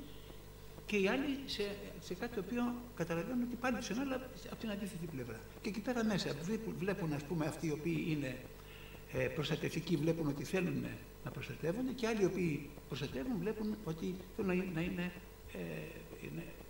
και οι άλλοι σε, σε κάτι το οποίο καταλαβαίνουν ότι πάλι τους ενώνει, αλλά από την αντίθετη πλευρά. Και εκεί πέρα μέσα βλέπουν, ας πούμε, αυτοί οι οποίοι είναι ε, προστατευτικοί, βλέπουν ότι θέλουν να προστατεύονται και άλλοι οι οποίοι προστατεύουν βλέπουν ότι θέλουν να, να είναι, ε,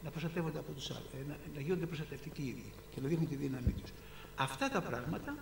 να προστατεύονται από τους άλλους, ε, να, να γίνονται προστατευτικοί οι ίδιοι και να δείχνουν τη δύναμή τους. Αυτά τα πράγματα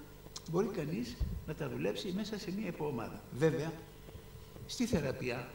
μπορεί κανείς να τα δουλέψει μέσα σε μια υποομάδα. Βέβαια, στη θεραπεία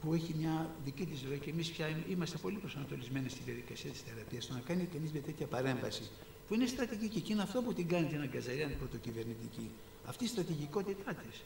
που έχει μια δική της ζωή και εμείς πια είμαστε πολύ προσανατολισμένοι στη διαδικασία της θεραπείας. Το να κάνει κανείς μια τέτοια παρέμβαση που είναι στρατηγική και είναι αυτό που την κάνει την αγκαζαρία πρωτοκυβερνητική. Αυτή η στρατηγικότητά της.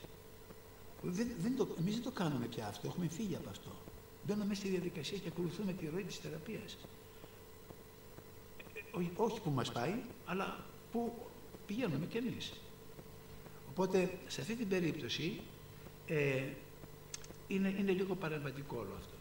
Δεν, δεν το, εμείς δεν το κάνουμε πια αυτό, έχουμε φύγει από αυτό. Μπαίνουμε μέσα στη διαδικασία και ακολουθούμε τη ροή της θεραπείας. Ε, όχι που μας πάει, αλλά που πηγαίνουμε κι εμείς. Οπότε, σε αυτή την περίπτωση, ε, είναι, είναι λίγο παρεμβατικό όλο αυτό.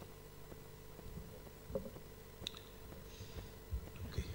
Okay.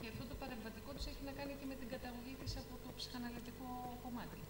Και αυτό το παρεμβατικό της έχει να κάνει και με την καταγωγή της από το ψυχαναλυτικό κομμάτι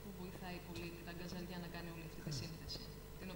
που βοηθάει πολύ την αγκαζαριά να κάνει όλη αυτή τη σύνθεση.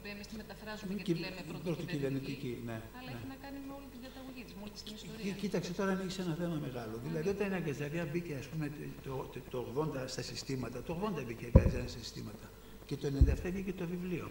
Την οποία εμείς τη μεταφράζουμε και, τη λέμε πρωτοκυβερνητική, ναι, αλλά ναι. έχει να κάνει με όλη την καταγωγή της, με όλη την ιστορία. Κοίταξε τώρα ανοίξει ένα θέμα μεγάλο. Δηλαδή, όταν η αγκαζαριά μπήκε ας πούμε, το, το, το 80 στα συστήματα, το 80 μπήκε η αγκαζαριά στα συστήματα και το 97 βγήκε το βιβλίο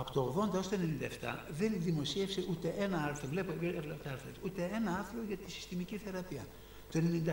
από το 80 έως το 97 δεν δημοσίευσε ούτε ένα άρθρο, βλέπω ούτε ένα άρθρο για τη συστημική θεραπεία. Το 1993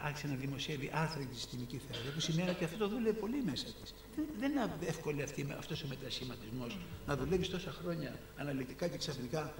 άρχισε να δημοσιεύει άρθρα για τη συστημική θεραπεία, που σημαίνει ότι αυτό το δούλευε πολύ μέσα της. Δεν, είναι εύκολο αυτός ο μετασχηματισμός να δουλεύεις τόσα χρόνια αναλυτικά και ξαφνικά,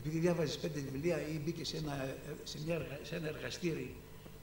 επειδή διάβαζες πέντε βιβλία ή μπήκες σε ένα, σε μια, σε ένα εργαστήρι,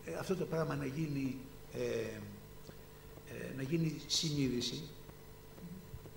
ε, αυτό το πράγμα να γίνει, ε, ε, να γίνει συνείδηση.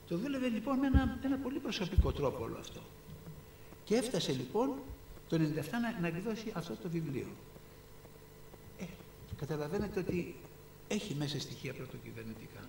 Το δούλευε λοιπόν με ένα, ένα πολύ προσωπικό τρόπο όλο αυτό. Και έφτασε λοιπόν το 97 να, να εκδώσει αυτό το βιβλίο. Ε, καταλαβαίνετε ότι έχει μέσα στοιχεία πρωτοκυβερνητικά.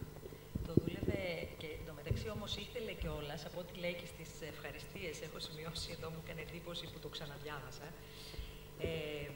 Το δούλευε και το μεταξύ όμως ήθελε κιόλα από ό,τι λέει και στις ευχαριστίες έχω σημειώσει εδώ μου έκανε εντύπωση που το ξαναδιάβασα. Ε,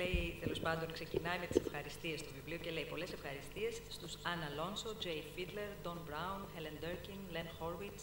λέει, τέλος πάντων, ξεκινάει με τις ευχαριστίες του βιβλίου και λέει πολλές ευχαριστίες στους Anna Alonso, Jay Fiedler, Don Brown, Helen Durkin, Len Horwitz,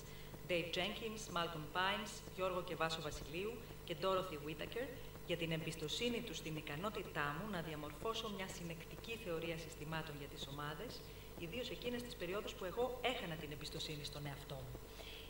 Dave Jenkins, Malcolm Pines, Γιώργο και Βάσο Βασιλείου και Dorothy Whittaker για την εμπιστοσύνη τους στην ικανότητά μου να διαμορφώσω μια συνεκτική θεωρία συστημάτων για τις ομάδες, ιδίως εκείνες τις περιόδους που εγώ έχανα την εμπιστοσύνη στον εαυτό μου.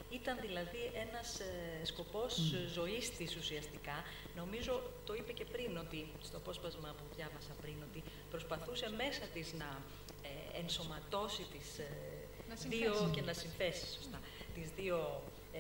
Ήταν δηλαδή ένας ε, σκοπός mm. ζωής της ουσιαστικά. Νομίζω, το είπε και πριν, ότι στο απόσπασμα που διάβασα πριν, ότι προσπαθούσε μέσα της να ε, ενσωματώσει τις ε, δύο και να συνθέσει σωστά, τις δύο ε,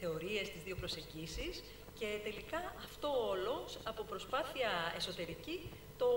θεωρίες, τις δύο προσεγγίσεις και τελικά αυτό όλο από προσπάθεια εσωτερική το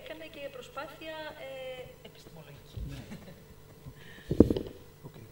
έκανε και προσπάθεια επιστημολογική. Ναι.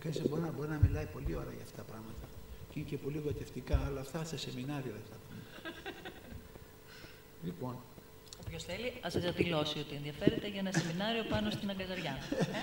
Ξέρεις, μπορεί να, μπορεί να μιλάει πολύ ώρα για αυτά τα πράγματα. Και είναι και πολύ γοητευτικά, αλλά αυτά σε σεμινάριο δεν θα πούμε. λοιπόν. Όποιος θέλει, ας σας δηλώσει ότι ενδιαφέρεται για ένα σεμινάριο πάνω στην αγκαζαριά.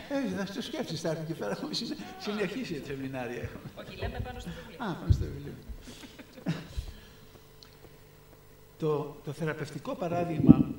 Ε, θα το σκέφτεσαι, θα έρθει και πέρα. Έχουμε συνεχίσει το σεμινάρια. Όχι, λέμε πάνω στο βιβλίο. Α, πάνω στο βιβλίο. Το, το θεραπευτικό παράδειγμα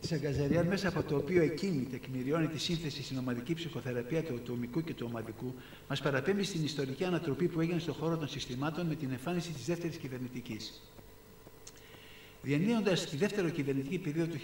της Αγκαζαριάν, μέσα από το οποίο εκείνη τεκμηριώνει τη σύνθεση στην ομαδική ψυχοθεραπεία του ατομικού και του ομαδικού, μας παραπέμπει στην ιστορική ανατροπή που έγινε στον χώρο των συστημάτων με την εμφάνιση της δεύτερης κυβερνητικής. Διανύοντας τη δεύτερη κυβερνητική περίοδο του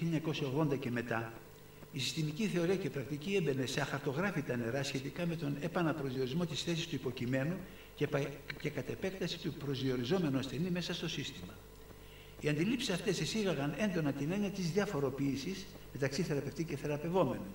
1980 και μετά, η συστημική θεωρία και πρακτική έμπαινε σε αχαρτογράφητα νερά σχετικά με τον επαναπροσδιορισμό της θέσης του υποκειμένου και, και κατ' επέκταση του προσδιοριζόμενου ασθενή μέσα στο σύστημα. Οι αντιλήψεις αυτές εισήγαγαν έντονα την έννοια της διαφοροποίησης μεταξύ θεραπευτή και θεραπευόμενου.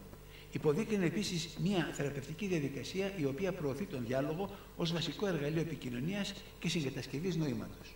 Υποδείκνυε επίσης μια θεραπευτική διαδικασία η οποία προωθεί τον διάλογο ως βασικό εργαλείο επικοινωνίας και συγκατασκευής νοήματος.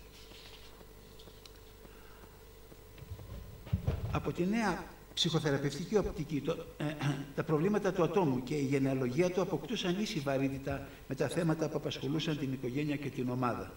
Από τη νέα ψυχοθεραπευτική οπτική, το, ε, τα προβλήματα του ατόμου και η γενεαλογία του αποκτούσαν ίση βαρύτητα με τα θέματα που απασχολούσαν την οικογένεια και την ομάδα.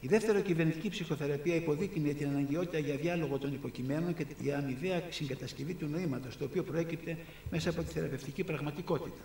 Η δεύτερη κυβερνητική ψυχοθεραπεία υποδείκνυε την αναγκαιότητα για διάλογο των υποκειμένων και για αμοιβαία συγκατασκευή του νοήματος, το οποίο προέκυπτε μέσα από τη θεραπευτική πραγματικότητα.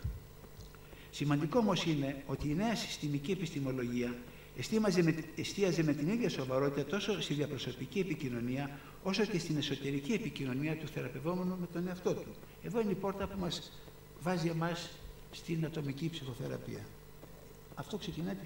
Σημαντικό όμως είναι ότι η νέα συστημική επιστημολογία εστίαζε με την ίδια σοβαρότητα τόσο στη διαπροσωπική επικοινωνία όσο και στην εσωτερική επικοινωνία του θεραπευόμενου με τον εαυτό του. Εδώ είναι η πόρτα που μας βάζει εμάς στην ατομική ψυχοθεραπεία. Αυτό ξεκινάει το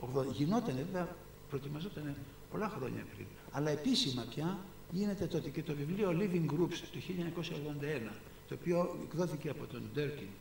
1980. Γινόταν, βέβαια, προετοιμαζόταν πολλά χρόνια πριν. Αλλά επίσημα πια γίνεται τότε και το βιβλίο Living Groups το 1981, το οποίο εκδόθηκε από τον Durkin,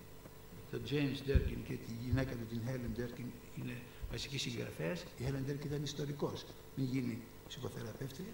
τον James Durkin και τη γυναίκα του, την Helen Durkin, είναι βασική συγγραφέας. Η Helen Durkin ήταν ιστορικός, μην γίνει ψυχοθεραπεύτρια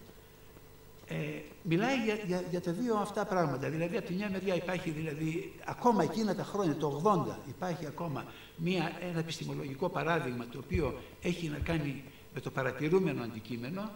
ε, μιλάει για, για, για, τα δύο αυτά πράγματα. Δηλαδή, από τη μια μεριά υπάρχει, δηλαδή, ακόμα εκείνα τα χρόνια, το 80, υπάρχει ακόμα μια, ένα επιστημολογικό παράδειγμα το οποίο έχει να κάνει με το παρατηρούμενο αντικείμενο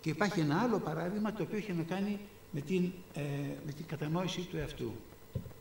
και υπάρχει ένα άλλο παράδειγμα το οποίο έχει να κάνει με την, ε, με την κατανόηση του εαυτού,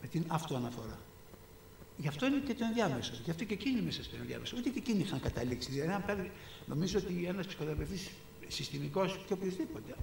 με την αυτοαναφορά. Γι' αυτό είναι και το ενδιάμεσο. Γι' αυτό και εκείνοι μέσα στο ενδιάμεσο. Ούτε και εκείνοι είχαν καταλήξει. Δηλαδή, νομίζω ότι ένας ψυχοθεραπευτής συστημικός και οποιοδήποτε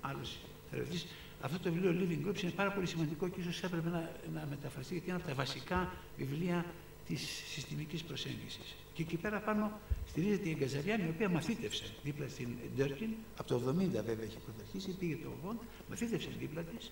άλλος θεραπευτή. Αυτό το βιβλίο Living Groups είναι πάρα πολύ σημαντικό και ίσως έπρεπε να, να μεταφραστεί γιατί είναι από τα βασικά βιβλία της συστημικής προσέγγισης. Και εκεί πέρα πάνω στηρίζεται η Εγκαζαριάν, η οποία μαθήτευσε δίπλα στην Ντέρκιν, από το 70 βέβαια έχει πρωταρχίσει, πήγε το 80, μαθήτευσε δίπλα της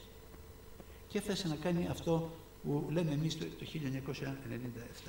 και έφτασε να κάνει αυτό που λέμε εμείς το, το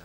1997.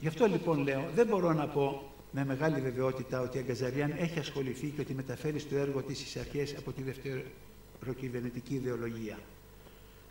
Γι' αυτό λοιπόν λέω, δεν μπορώ να πω με μεγάλη βεβαιότητα ότι η Αγκαζαριάν έχει ασχοληθεί και ότι μεταφέρει στο έργο της τις αρχές από τη δευτεροκυβερνητική ιδεολογία.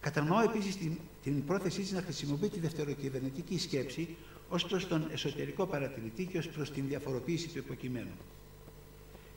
Κατανοώ επίσης την, την πρόθεσή της να χρησιμοποιεί τη δευτεροκυβερνητική σκέψη ως προς τον εσωτερικό παρατηρητή και ως προς την διαφοροποίηση του υποκειμένου.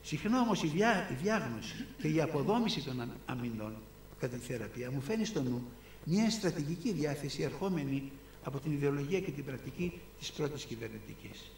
Συχνά όμως η, διά, η διάγνωση και η αποδόμηση των αμυνών κατά τη θεραπεία μου φαίνει στο νου μια στρατηγική διάθεση ερχόμενη από την ιδεολογία και την πρακτική της πρώτης κυβερνητικής.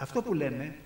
Αυτό που λέμε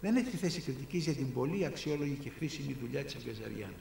δεν έχει θέση κριτικής για την πολύ αξιόλογη και χρήσιμη δουλειά της Αγκαζαριάν.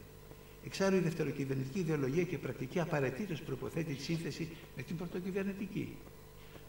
Εξάλλου, η δευτεροκυβερνητική ιδεολογία και πρακτική απαραίτητος προποθέτει τη σύνθεση με την πρωτοκυβερνητική.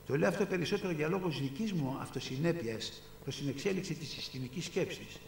Το λέω αυτό περισσότερο για λόγους δικής μου αυτοσυνέπειας προς την εξέλιξη της συστημικής σκέψης.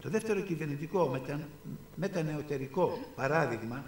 Το δεύτερο κυβερνητικό μετα, μετανεωτερικό παράδειγμα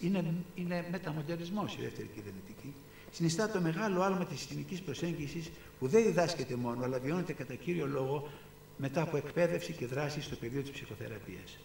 είναι, είναι μεταμοντερισμός η δεύτερη κυβερνητική συνιστά το μεγάλο άλμα της συστημικής προσέγγισης που δεν διδάσκεται μόνο, αλλά βιώνεται κατά κύριο λόγο μετά από εκπαίδευση και δράση στο πεδίο της ψυχοθεραπείας.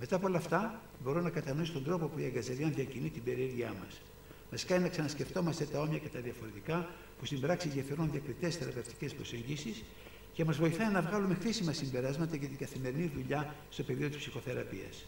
Μετά από όλα αυτά, μπορώ να κατανοήσω τον τρόπο που η Αγκαζεριάν διακινεί την περιέργειά μας. Μα κάνει να ξανασκεφτόμαστε τα όμοια και τα διαφορετικά, που στην πράξη διαφέρουν διακριτές θεραπευτικές προσεγγίσεις και μας βοηθάει να βγάλουμε χρήσιμα συμπεράσματα για την καθημερινή δουλειά στο πεδίο της ψυχοθεραπείας.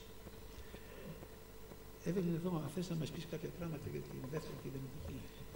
Εύελιν, εδώ, αν θες να μας πεις κάποια πράγματα για την δεύτερη κυβερνητική.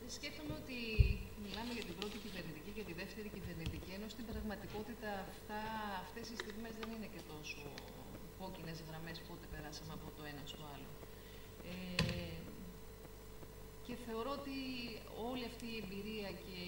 Σκέφτομαι ότι μιλάμε για την πρώτη κυβερνητική και τη δεύτερη κυβερνητική, ενώ στην πραγματικότητα αυτά, αυτές οι στιγμές δεν είναι και τόσο κόκκινες γραμμές πότε περάσαμε από το ένα στο άλλο. Ε, και θεωρώ ότι όλη αυτή η εμπειρία και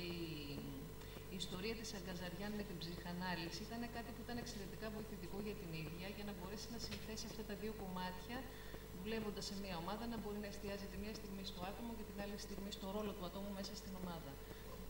η, ιστορία της Αγκαζαριάν με την ψυχανάλυση ήταν κάτι που ήταν εξαιρετικά βοηθητικό για την ίδια για να μπορέσει να συνθέσει αυτά τα δύο κομμάτια δουλεύοντας σε μια ομάδα να μπορεί να εστιάζει τη μία στιγμή στο άτομο και την άλλη στιγμή στο ρόλο του ατόμου μέσα στην ομάδα.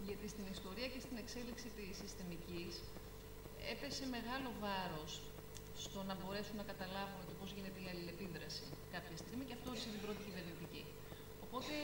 Γιατί στην ιστορία και στην εξέλιξη της συστημικής έπεσε μεγάλο βάρος στο να μπορέσουν να καταλάβουν το πώς γίνεται η αλληλεπίδραση κάποια στιγμή και αυτό όρισε την πρώτη κυβερνητική. Οπότε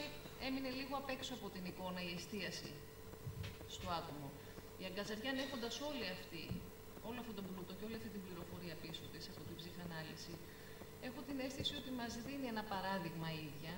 έμεινε λίγο απ' έξω από την εικόνα η εστίαση στο άτομο. Η Αγκαζαριάν έχοντα όλη αυτή, όλο αυτό το πλούτο και όλη αυτή την πληροφορία πίσω της από την ψυχανάλυση, έχω την αίσθηση ότι μας δίνει ένα παράδειγμα ίδια,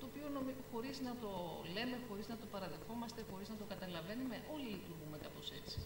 το οποίο χωρίς να το λέμε, χωρίς να το παραδεχόμαστε, χωρίς να το καταλαβαίνουμε, όλοι λειτουργούμε κάπως έτσι.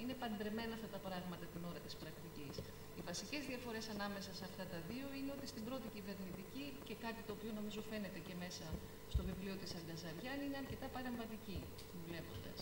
Είναι παντρεμένα αυτά τα πράγματα την ώρα της πρακτικής. Οι βασικές διαφορές ανάμεσα σε αυτά τα δύο είναι ότι στην πρώτη κυβερνητική και κάτι το οποίο νομίζω φαίνεται και μέσα στο βιβλίο της Αγκαζαριάν είναι αρκετά παρεμβατική, βλέποντας.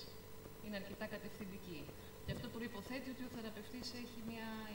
Είναι αρκετά κατευθυντική. Και αυτό προποθέτει ότι ο θεραπευτής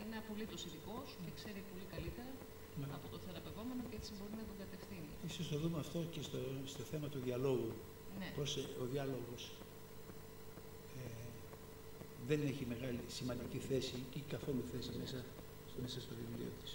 είναι απολύτως ειδικό και ξέρει πολύ καλύτερα ναι. από το θεραπευόμενο και έτσι μπορεί να τον κατευθύνει. Ίσως το δούμε αυτό και στο, στο θέμα του διαλόγου. Ναι. Πώς ε, ο διάλογος ε, δεν έχει μεγάλη σημαντική θέση ή καθόλου θέση μέσα, μέσα στο βιβλίο της.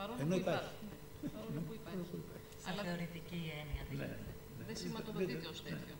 Παρόλο Ενώ που υπάρχει. Ναι. Παρόλο που υπάρχει. Αλλά θεωρητική έννοια. Ναι, ναι. Δεν σηματοδοτείται ως τέτοιο.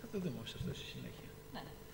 Θα το δούμε αυτό στη συνέχεια.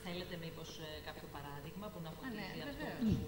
Ναι. Θέλετε μήπως ε, κάποιο παράδειγμα που να φωτίζει ναι, αυτό;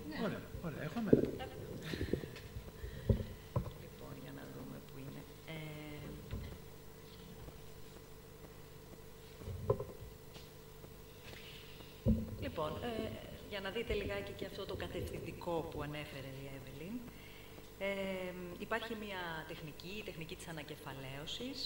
Ναι. Ωραία, ωραία. Έχουμε. Λοιπόν, ε, για να δείτε λιγάκι και αυτό το κατευθυντικό που ανέφερε η Εύελιν, ε, υπάρχει μια τεχνική, η τεχνική της ανακεφαλαίωσης,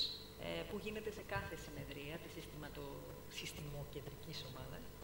ε, που γίνεται σε κάθε συνεδρία της συστηματο... συστημοκεντρικής ομάδας, ε,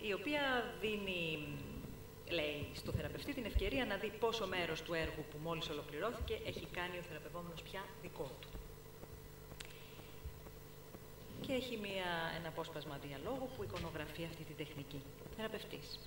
η οποία δίνει, λέει, στο θεραπευτή την ευκαιρία να δει πόσο μέρος του έργου που μόλις ολοκληρώθηκε έχει κάνει ο θεραπευόμενος πια δικό του και έχει μια, ένα απόσπασμα διαλόγου που εικονογραφεί αυτή τη τεχνική. Θεραπευτής.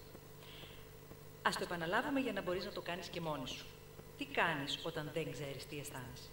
Ας το επαναλάβουμε για να μπορείς να το κάνεις και μόνη σου. Τι κάνεις όταν δεν ξέρεις τι αισθάνεσαι;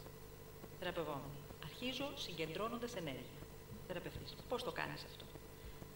Θεραπευόμενη. Αρχίζω συγκεντρώνοντας ενέργεια. Θεραπευτής. Πώς το κάνεις αυτό;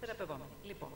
Θεραπευόμενη. Λοιπόν,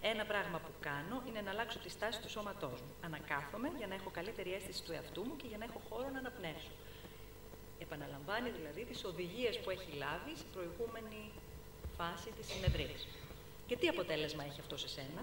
ένα πράγμα που κάνω είναι να αλλάξω τη στάση του σώματός μου. Ανακάθομαι για να έχω καλύτερη αίσθηση του εαυτού μου και για να έχω χώρο να αναπνεύσω. Επαναλαμβάνει δηλαδή τις οδηγίες που έχει λάβει σε προηγούμενη φάση της συνεδρίας. Και τι αποτέλεσμα έχει αυτό σε σένα,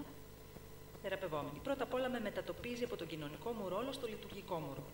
θεραπευόμενη. Πρώτα απ' όλα με μετατοπίζει από τον κοινωνικό μου ρόλο στο λειτουργικό μου ρόλο.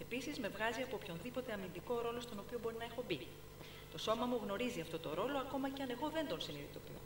Επίσης, με βγάζει από οποιονδήποτε αμυντικό ρόλο στον οποίο μπορεί να έχω μπει. Το σώμα μου γνωρίζει αυτό το ρόλο ακόμα και αν εγώ δεν τον συνειδητοποιώ.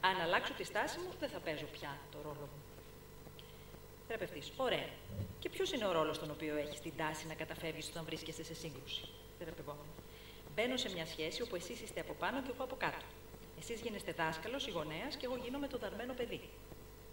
Αν αλλάξω τη στάση μου, δεν θα παίζω πια το ρόλο μου. Θεραπευτής. Ωραία. Και ποιος είναι ο ρόλος τον οποίο έχεις την τάση να καταφεύγεις όταν βρίσκεσαι σε σύγκρουση; Θεραπευόμενη. Μπαίνω σε μια σχέση όπου εσείς είστε από πάνω και εγώ από κάτω. Εσείς γίνεστε δάσκαλος ή γονέας και εγώ γίνομαι το δαρμένο παιδί.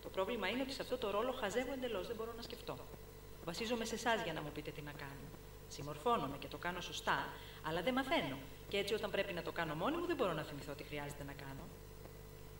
Το πρόβλημα είναι ότι σε αυτό το ρόλο χαζεύω εντελώς, δεν μπορώ να σκεφτώ. Βασίζομαι σε εσάς για να μου πείτε τι να κάνω. Συμμορφώνομαι και το κάνω σωστά, αλλά δεν μαθαίνω. Και έτσι, όταν πρέπει να το κάνω μόνη μου, δεν μπορώ να θυμηθώ τι χρειάζεται να κάνω.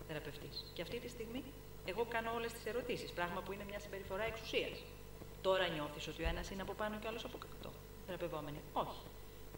Θεραπευτής. Και αυτή τη στιγμή, εγώ κάνω όλες τις ερωτήσεις, πράγμα που είναι μια συμπεριφορά εξουσίας. Τώρα νιώθεις ότι ο ένας είναι από πάνω και ο άλλος από κάτω. Θεραπευόμενη. Όχι.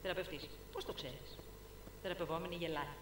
Θεραπευτής. Πώς το ξέρεις; Θεραπευόμενη γελάει.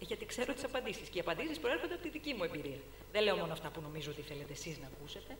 Ε, γιατί ξέρω τις απαντήσεις. Και οι απαντήσεις προέρχονται από τη δική μου εμπειρία. Δεν λέω μόνο αυτά που νομίζω ότι θέλετε εσείς να ακούσετε.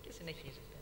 Και συνεχίζετε.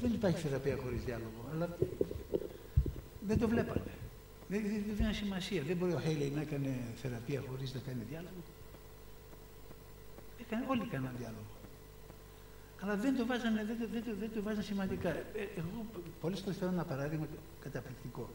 Δεν υπάρχει θεραπεία χωρίς διάλογο, αλλά δεν το βλέπανε. Δεν, δεν, δεν σημασία. Δεν μπορεί ο Χέιλεϊ να έκανε θεραπεία χωρίς να κάνει διάλογο. Έκανε, όλοι κάναν διάλογο αλλά δεν το βάζανε, δεν, δεν, δεν το βάζανε σημαντικά. Ε, εγώ πολλές φορές θέλω ένα παράδειγμα καταπληκτικό.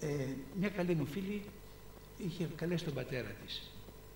Ε, μια καλή μου φίλη είχε καλέσει τον πατέρα της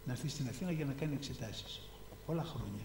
να έρθει στην Αθήνα για να κάνει εξετάσεις. Πολλά χρόνια.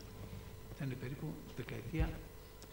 Ήταν περίπου δεκαετία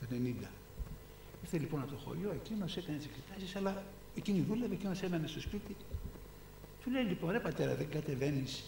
του 90. Ήρθε λοιπόν από το χωριό, εκείνος έκανε τις εξετάσεις, αλλά εκείνη δούλευε, εκείνο έμενε στο σπίτι. Του λέει λοιπόν, ρε πατέρα, δεν κατεβαίνεις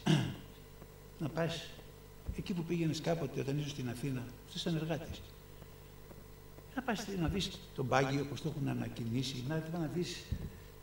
να πας εκεί που πήγαινες κάποτε όταν ήσουν στην Αθήνα, στους ανεργάτε. Να πας να δεις τον Πάγιο όπω το έχουν ανακοινήσει, να, να δεις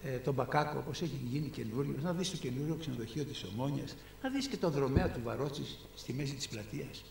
ε, τον Μπακάκο όπω έχει γίνει καινούριο, να δεις το καινούριο ξενοδοχείο της Ομόνιας, να δεις και τον δρομέα του Βαρότσης στη μέση της πλατείας.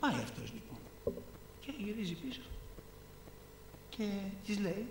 Πάει αυτός λοιπόν. Και γυρίζει πίσω. Και της λέει,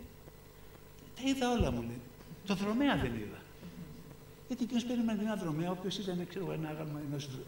τα είδα όλα μου λέει. Το δρομέα δεν είδα. Γιατί εκείνος περίμενε ένα δρομέα, ο οποίος ήταν ξέρω, ένα άγαλμα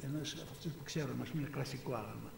ενός από αυτούς που ξέρω, ας πούμε, ένα κλασικό άγαλμα.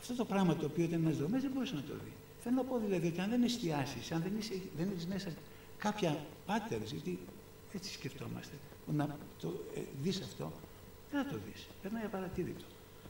Αυτό το πράγμα το οποίο ήταν ένας δρομέας δεν μπορούσε να το δει. Θέλω να πω δηλαδή ότι αν δεν εστιάσεις, αν δεν, είσαι, δεν έχεις μέσα κάποια πάτερ, γιατί έτσι σκεφτόμαστε, να το ε, δεις αυτό, δεν θα το δεις. Περνάει απαρατήρητο.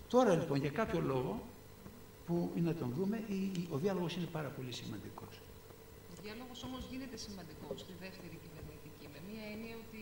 Τώρα λοιπόν για κάποιο λόγο που είναι να τον δούμε, ο διάλογος είναι πάρα πολύ σημαντικός. Ο διάλογος όμως γίνεται σημαντικός στη δεύτερη κυβερνητική, με μία έννοια ότι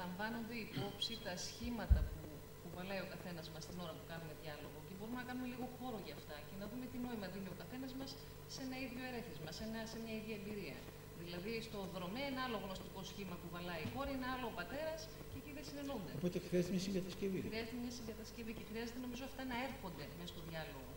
λαμβάνονται υπόψη τα σχήματα που, που βαλάει ο καθένας μας την ώρα που κάνουμε διάλογο και μπορούμε να κάνουμε λίγο χώρο για αυτά και να δούμε τι νόημα δίνει ο καθένας μας σε ένα ίδιο ερέθισμα, σε, ένα, σε μια ίδια εμπειρία. Δηλαδή, στο δρομέ ένα άλλο γνωστικό σχήμα που βαλάει η κόρη, ένα άλλο ο πατέρας και εκεί δεν συνεννούνται. Οπότε χρειάζεται μια συγκατασκευή. Χρειάζεται μια συγκατασκευή και χρειάζεται νομίζω αυτά να έρχονται μέσα στο διάλογο,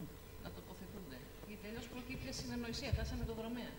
να τοποθετούνται. Γιατί αλλιώς προκύπτει συνεννοησία, χάσαμε το δρομέα.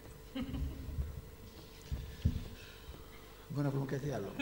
Μπορεί να βρούμε κάτι άλλο.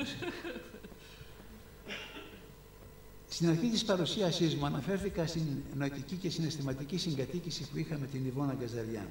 Στην αρχή της παρουσίασής μου αναφέρθηκα στην νοητική και συναισθηματική συγκατοίκηση που είχαμε την Ιβώνα Γκαζαριάν.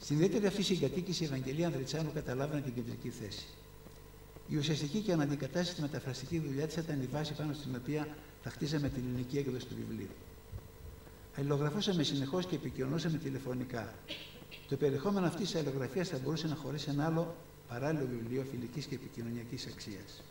Στην ιδιαίτερη αυτή συγκατοίκηση η Ευαγγελία Ανδριτσάνου καταλάβαινε την κεντρική θέση. Η ουσιαστική και αναντικατάστατη μεταφραστική δουλειά της ήταν η βάση πάνω στην οποία θα χτίζαμε την ελληνική έκδοση του βιβλίου. Αλληλογραφούσαμε συνεχώς και επικοινωνούσαμε τηλεφωνικά. Το περιεχόμενο αυτής της αλληλογραφία θα μπορούσε να χωρίσει ένα άλλο παράλληλο βιβλίο φιλικής και επικοινωνιακής αξίας.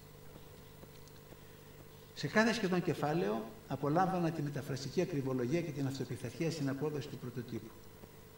Σε κάθε σχεδόν κεφάλαιο απολάμβανα τη μεταφραστική ακριβολογία και την αυτοπιθαρχία στην απόδοση του πρωτοτύπου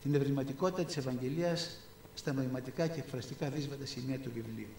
την ευρηματικότητα της Ευαγγελίας στα νοηματικά και εκφραστικά δύσβατα σημεία του βιβλίου.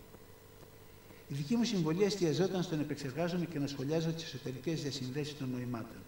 Η δική μου συμβολή εστιαζόταν στο να επεξεργάζομαι και να σχολιάζω τις εσωτερικές διασυνδέσεις των νοημάτων.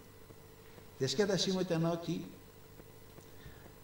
Διασκέδασή μου ήταν ότι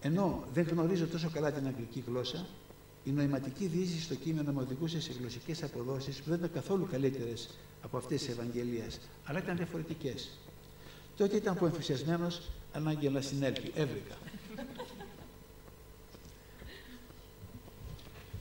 ενώ δεν γνωρίζω τόσο καλά την αγγλική γλώσσα, η νοηματική διείσδυση στο κείμενο μου οδηγούσε σε γλωσσικές αποδόσεις που δεν ήταν καθόλου καλύτερες από αυτές της Ευαγγελίας, αλλά ήταν διαφορετικές. Τότε ήταν που ενθουσιασμένος ανάγκη να συνέλθει. Έβρικα.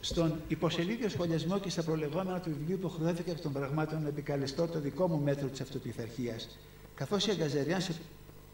στον υποσελίδιο σχολιασμό και στα προλεγόμενα του βιβλίου που χρειώθηκε από των πραγμάτων να επικαλεστώ το δικό μου μέτρο της αυτοπιθαρχίας, καθώς η Αγκαζεριάν σε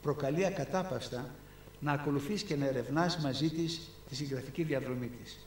προκαλεί ακατάπαυστα να ακολουθείς και να ερευνάς μαζί της τη συγγραφική διαδρομή της.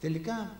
Τελικά,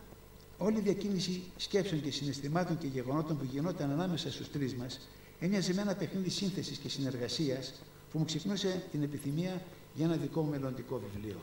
όλη η διακίνηση σκέψεων και συναισθημάτων και γεγονότων που γινόταν ανάμεσα στους τρεις μας έμοιαζε με ένα παιχνίδι σύνθεσης και συνεργασίας που μου ξυπνούσε την επιθυμία για ένα δικό μου μελλοντικό βιβλίο.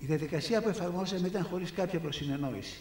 Η διαδικασία που εφαρμόσαμε ήταν χωρίς κάποια προσυνεννόηση.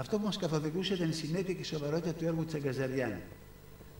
Αυτό που μας καθοδηγούσε ήταν η συνέπεια και η σοβαρότητα του έργου τη Αγκαζαριάννη.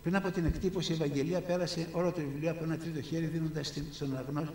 Πριν από την εκτύπωση, η Ευαγγελία πέρασε όλο το βιβλίο από ένα τρίτο χέρι, δίνοντας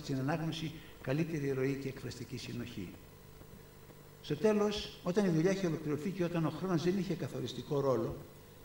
στην ανάγνωση καλύτερη ροή και εκφραστική συνοχή. Στο τέλος, όταν η δουλειά είχε ολοκληρωθεί και όταν ο χρόνος δεν είχε καθοριστικό ρόλο,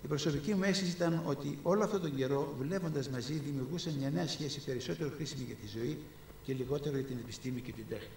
η προσωπική μου αίσθηση ήταν ότι όλο αυτόν τον καιρό, δουλεύοντας μαζί, δημιουργούσαν μια νέα σχέση περισσότερο χρήσιμη για τη ζωή και λιγότερο για την επιστήμη και την τέχνη.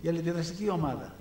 η αλληλεπιδραστική ομάδα.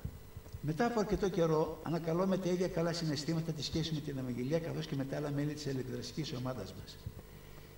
Μετά από αρκετό καιρό, ανακαλώ με τα ίδια καλά συναισθήματα τη σχέση με την Ευαγγελία καθώς και με τα άλλα μέλη της αλληλεπιδραστική ομάδας μας.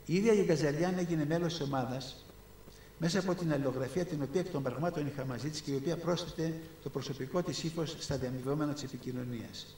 Η ίδια η Γκαζαριάν έγινε μέλος της ομάδας μέσα από την αλληλογραφία την οποία εκ των πραγμάτων είχα μαζί της και η οποία πρόσθεται το προσωπικό της ύφος στα διαμοιβόμενα της επικοινωνίας.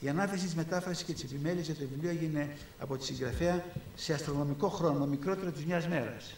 Η ανάθεση της μετάφρασης και της επιμέλειας για το βιβλίο έγινε από τη συγγραφέα σε αστρονομικό χρόνο, μικρότερο της μιας μέρας.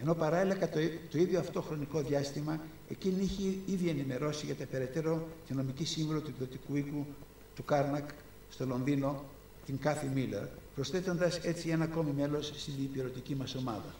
Ενώ παράλληλα κατά το, ίδιο αυτό χρονικό διάστημα εκείνη είχε ήδη ενημερώσει για τα περαιτέρω τη νομική σύμβουλο του εκδοτικού οίκου του Κάρνακ στο Λονδίνο, την Κάθι Μίλερ, προσθέτοντας έτσι ένα ακόμη μέλος στη διηπειρωτική μας ομάδα.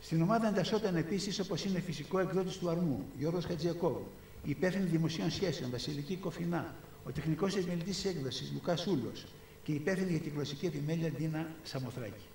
Στην ομάδα εντασσόταν επίσης, όπως είναι φυσικό εκδότης του Αρμού, Γιώργος Χατζιακόβου, η υπεύθυνη δημοσίων σχέσεων Βασιλική Κοφινά, ο τεχνικός επιμελητή τη έκδοσης Λουκάς Σούλος και η υπεύθυνη για τη γλωσσική επιμέλεια Ντίνα Σαμοθράκη.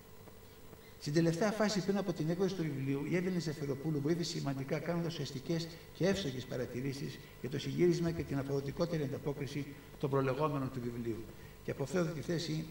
Στην τελευταία φάση, πριν από την έκδοση του βιβλίου, η Εύελιν Ζεφεροπούλου βοήθησε σημαντικά κάνοντας ουσιαστικές και εύστοχες παρατηρήσεις για το συγγύρισμα και την αποδοτικότερη ανταπόκριση των προλεγόμενων του βιβλίου. Και από αυτό τη θέση,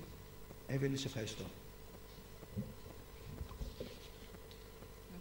Εύελιν, σε ευχαριστώ.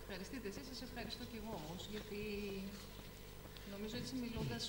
Ευχαριστείτε εσείς, σας ευχαριστώ και εγώ όμως, γιατί νομίζω έτσι μιλώντας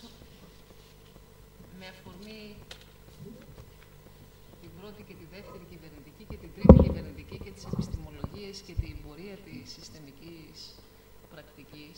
με αφορμή την πρώτη και τη δεύτερη κυβερνητική και την τρίτη κυβερνητική και τις επιστημολογίες και την πορεία της συστημικής πρακτικής,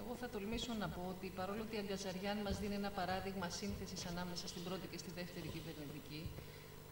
εγώ θα τολμήσω να πω ότι παρόλο ότι η Αγκαζαριάν μας δίνει ένα παράδειγμα σύνθεσης ανάμεσα στην πρώτη και στη δεύτερη κυβερνητική,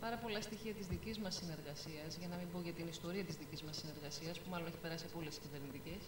πάρα πολλά στοιχεία της δικής μας συνεργασίας, για να μην πω για την ιστορία της δικής μας συνεργασίας, που μάλλον έχει περάσει από όλες τις κυβερνητικές,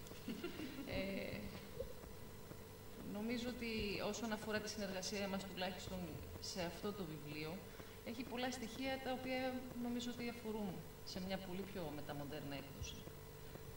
ε, νομίζω ότι όσον αφορά τη συνεργασία μας τουλάχιστον σε αυτό το βιβλίο, έχει πολλά στοιχεία τα οποία νομίζω ότι αφορούν σε μια πολύ πιο μεταμοντέρνα έκδοση.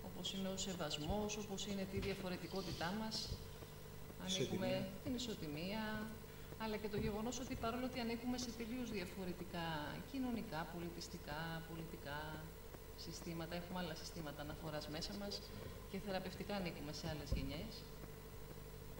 Όπως είναι ο σεβασμός, όπως είναι τη διαφορετικότητά μας, Ανήκουμε την ισοτιμία, αλλά και το γεγονός ότι παρόλο ότι ανήκουμε σε τελείως διαφορετικά κοινωνικά, πολιτιστικά, πολιτικά συστήματα, έχουμε άλλα συστήματα αναφοράς μέσα μας και θεραπευτικά ανήκουμε σε άλλες γενιές.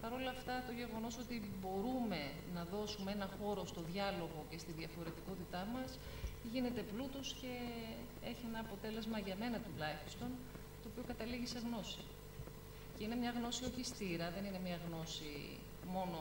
Παρ' όλα αυτά, το γεγονός ότι μπορούμε να δώσουμε ένα χώρο στο διάλογο και στη διαφορετικότητά μας γίνεται πλούτος και έχει ένα αποτέλεσμα για μένα τουλάχιστον, το οποίο καταλήγει σε γνώση. Και είναι μια γνώση όχι στήρα, δεν είναι μια γνώση μόνο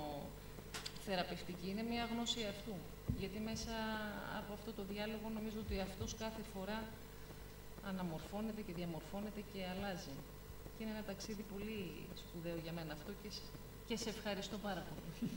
θεραπευτική, είναι μια γνώση αυτού. Γιατί μέσα από αυτό το διάλογο νομίζω ότι αυτός κάθε φορά αναμορφώνεται και διαμορφώνεται και αλλάζει. Και είναι ένα ταξίδι πολύ σπουδαίο για μένα αυτό και, και σε ευχαριστώ πάρα πολύ.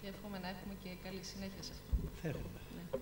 και εύχομαι να έχουμε και καλή συνέχεια σε αυτό. Θέλουμε. Ναι.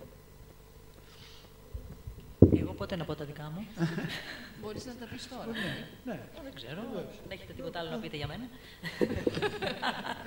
Εγώ πότε να πω τα δικά μου; Μπορείς να τα πεις τώρα. Ναι, ναι. Ε, Δεν ξέρω. Δεν έχετε τίποτα άλλο να πείτε για μένα;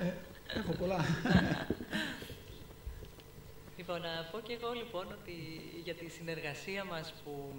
Ε, έχω πολλά. Λοιπόν, να πω και εγώ λοιπόν ότι για τη συνεργασία μας που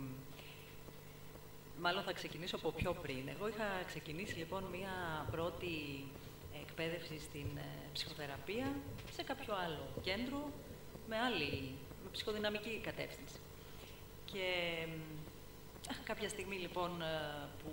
μάλλον θα ξεκινήσω από πιο πριν. Εγώ είχα ξεκινήσει λοιπόν μία πρώτη εκπαίδευση στην ε, ψυχοθεραπεία σε κάποιο άλλο κέντρο με άλλη, με ψυχοδυναμική κατεύθυνση. Και ε, κάποια στιγμή λοιπόν ε, που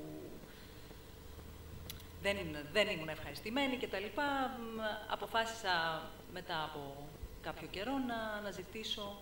δεν, δεν ήμουν ευχαριστημένη και τα λοιπά, μ, αποφάσισα μετά από κάποιο καιρό να αναζητήσω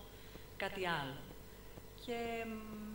κάτι άλλο. Και μ,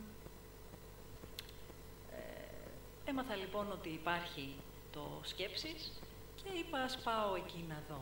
ε, έμαθα λοιπόν ότι υπάρχει το σκέψεις και είπα ας πάω εκεί να δω.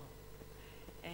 Ε,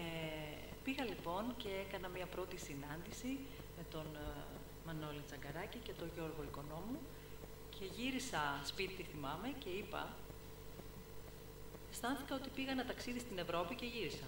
πήγα λοιπόν και έκανα μια πρώτη συνάντηση με τον ε, Μανώλη Τσαγκαράκη και τον Γιώργο Οικονόμου και γύρισα σπίτι, θυμάμαι, και είπα αισθάνθηκα ότι πήγα ένα ταξίδι στην Ευρώπη και γύρισα.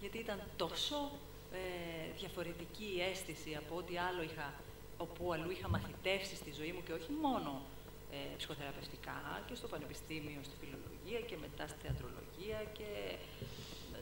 Γιατί ήταν τόσο ε, διαφορετική η αίσθηση από ό,τι άλλο είχα, όπου αλλού είχα μαθητεύσει στη ζωή μου και όχι μόνο ε, ψυχοθεραπευτικά και στο πανεπιστήμιο, στη φιλολογία και μετά στη θεατρολογία και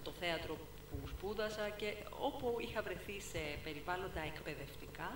το θέατρο που σπούδασα και όπου είχα βρεθεί σε περιβάλλοντα εκπαιδευτικά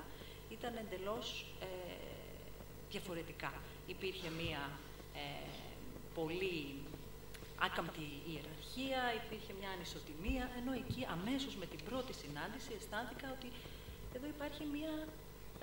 ήταν εντελώς ε, διαφορετικά. Υπήρχε μία ε, πολύ άκαμπτη ιεραρχία, υπήρχε μια ανισοτιμία, ενώ εκεί αμέσως με την πρώτη συνάντηση αισθάνθηκα ότι εδώ υπάρχει μια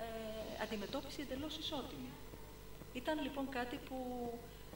ε, αντιμετώπιση εντελώς ισότιμη. Ήταν λοιπόν κάτι που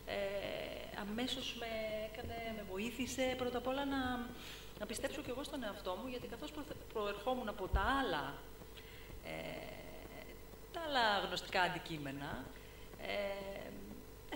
ε, αμέσως με έκανε, με βοήθησε πρώτα απ' όλα να, να πιστέψω κι εγώ στον εαυτό μου, γιατί καθώς προερχόμουν από τα άλλα, ε, τα άλλα γνωστικά αντικείμενα, ε,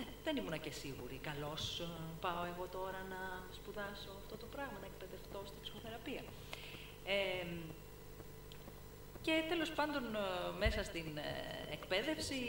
ε, δεν ήμουνα και σίγουρη. Καλώς ε, πάω εγώ τώρα να σπουδάσω αυτό το πράγμα, να εκπαιδευτώ στη ψυχοθεραπεία. Ε, και τέλος πάντων ε, μέσα στην εκπαίδευση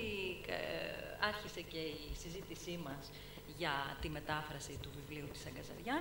άρχισε και η συζήτησή μας για τη μετάφραση του βιβλίου της Αγκαζαριά.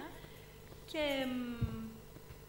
Και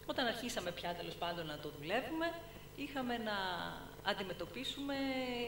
όταν αρχίσαμε πια τέλος πάντων να το δουλεύουμε, είχαμε να αντιμετωπίσουμε,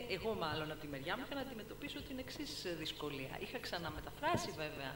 εγώ μάλλον από τη μεριά μου, είχα να αντιμετωπίσω την εξής δυσκολία. Είχα ξαναμεταφράσει βέβαια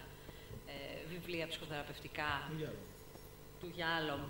ε, βιβλία ψυχοθεραπευτικά του Γιάλομ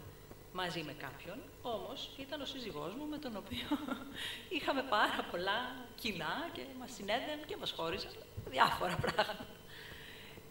μαζί με κάποιον, όμως ήταν ο σύζυγός μου με τον οποίο είχαμε πάρα πολλά κοινά και μας συνέδεν και μας χώριζαν διάφορα πράγματα.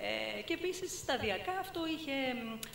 Ε, και επίσης σταδιακά αυτό είχε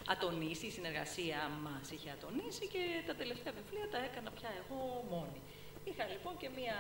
ατονίσει, η συνεργασία μας είχε ατονίσει και τα τελευταία βιβλία τα έκανα πια εγώ μόνη. Είχα λοιπόν και μία,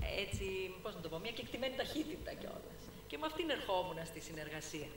ε, έτσι, πώς να το πω, μία κεκτημένη ταχύτητα κιόλας. Και με αυτήν ερχόμουν στη συνεργασία.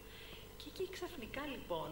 Και εκεί ξαφνικά λοιπόν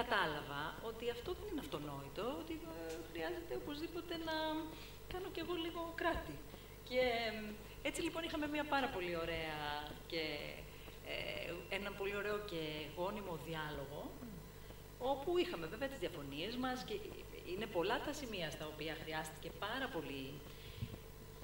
κατάλαβα ότι αυτό δεν είναι αυτονόητο, ότι ε, χρειάζεται οπωσδήποτε να κάνω κι εγώ λίγο κράτη. Και έτσι λοιπόν είχαμε μια πάρα πολύ ωραία και ε, ένα πολύ ωραίο και γόνιμο διάλογο, όπου είχαμε βέβαια τις διαφωνίες μας και είναι πολλά τα σημεία στα οποία χρειάστηκε πάρα πολύ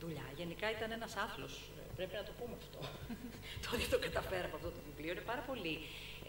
δουλειά. Γενικά ήταν ένας άθλος, πρέπει να το πούμε αυτό. το ότι το καταφέραμε αυτό το βιβλίο είναι πάρα πολύ...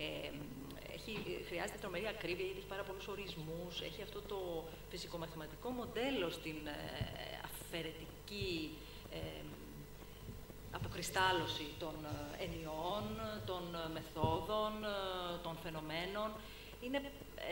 Ε, έχει, χρειάζεται τρομερή ακρίβεια, γιατί έχει πάρα πολλούς ορισμούς, έχει αυτό το φυσικομαθηματικό μοντέλο στην ε, αφαιρετική ε, αποκριστάλλωση των ε, ενιών, των ε, μεθόδων, των φαινομένων. Είναι,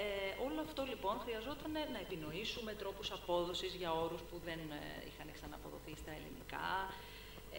ε, όλο αυτό λοιπόν χρειαζόταν να επινοήσουμε τρόπους απόδοσης για όρους που δεν ε, είχαν ξαναποδοθεί στα ελληνικά.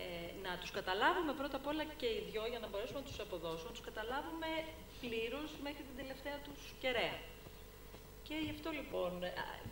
ε, να τους καταλάβουμε πρώτα απ' όλα και οι δυο για να μπορέσουμε να τους αποδώσουμε, να τους καταλάβουμε πλήρως μέχρι την τελευταία τους κεραία. Και γι' αυτό λοιπόν,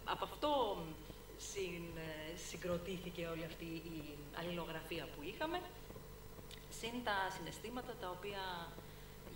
από αυτό συν, συγκροτήθηκε όλη αυτή η αλληλογραφία που είχαμε, συν τα συναισθήματα τα οποία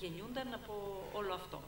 γεννιούνταν από όλο αυτό.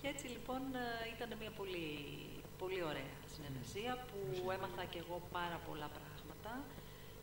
Και έτσι λοιπόν ήταν μια πολύ, πολύ ωραία συνεργασία που έμαθα και εγώ πάρα πολλά πράγματα.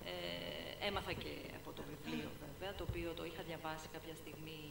Ε, έμαθα και από το βιβλίο βέβαια, το οποίο το είχα διαβάσει κάποια στιγμή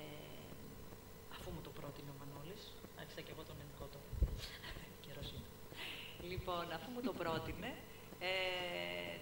ε, αφού μου το πρότεινε ο Μανώλης. Άρχισα και εγώ τον ελληνικό το καιρός Λοιπόν, αφού μου το πρότεινε, ε,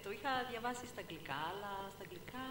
το είχα διαβάσει στα αγγλικά, αλλά στα αγγλικά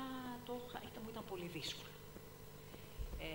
το, ήταν, μου ήταν πολύ δύσκολο ε,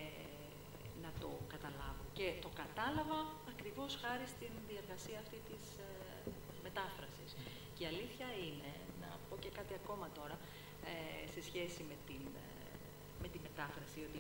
να το καταλάβω. Και το κατάλαβα ακριβώς χάρη στην διεργασία αυτή της ε, μετάφρασης. Και η αλήθεια είναι, να πω και κάτι ακόμα τώρα, ε, σε σχέση με την, ε, με τη μετάφραση, ότι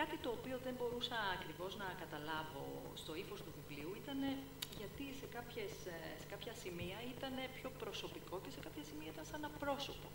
κάτι το οποίο δεν μπορούσα ακριβώς να καταλάβω στο ύφος του βιβλίου ήταν γιατί σε, κάποιες, ε, σε κάποια σημεία ήταν πιο προσωπικό και σε κάποια σημεία ήταν σαν απρόσωπο.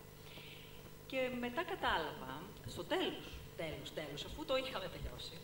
Και μετά κατάλαβα, στο τέλος, τέλος, τέλος, αφού το είχαμε τελειώσει,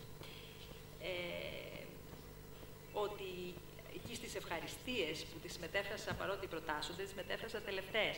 ε, ότι εκεί στις ευχαριστίες που τις μετέφρασα παρότι προτάσσονται, τις μετέφρασα τελευταίες.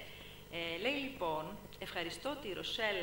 Ε, λέει λοιπόν, ευχαριστώ τη Ροσέλ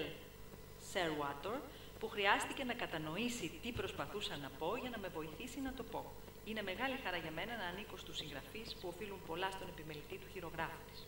Σερουάτορ που χρειάστηκε να κατανοήσει τι προσπαθούσα να πω για να με βοηθήσει να το πω. Είναι μεγάλη χαρά για μένα να ανήκω στους συγγραφείς που οφείλουν πολλά στον επιμελητή του χειρογράφου της.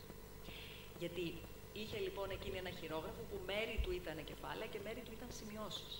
Γιατί είχε λοιπόν εκείνη ένα χειρόγραφο που μέρη του ήταν κεφάλαια και μέρη του ήταν σημειώσεις.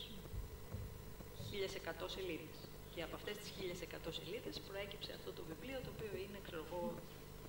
1100 σελίδες. Και από αυτές τις 1100 σελίδες προέκυψε αυτό το βιβλίο, το οποίο είναι, ξέρω εγώ,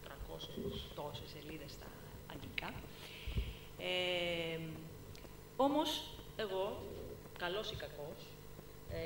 300 τόσες σελίδες στα αγγλικά. Ε, όμως, εγώ, καλός ή κακός, ε,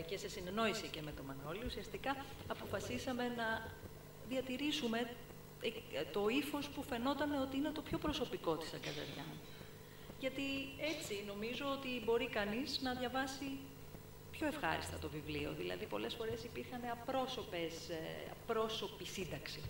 και σε συνεννόηση και με τον Μανώλη, ουσιαστικά αποφασίσαμε να διατηρήσουμε ε, το ύφος που φαινόταν ότι είναι το πιο προσωπικό της Αγκαζαριάν. Γιατί έτσι νομίζω ότι μπορεί κανείς να διαβάσει πιο ευχάριστα το βιβλίο. Δηλαδή, πολλές φορές υπήρχαν απρόσωπες, ε, απρόσωπη σύνταξη.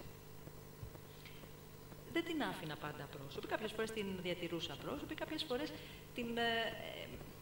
Δεν την άφηνα πάντα απρόσωπη. Κάποιες φορές την διατηρούσα απρόσωπη, κάποιες φορές την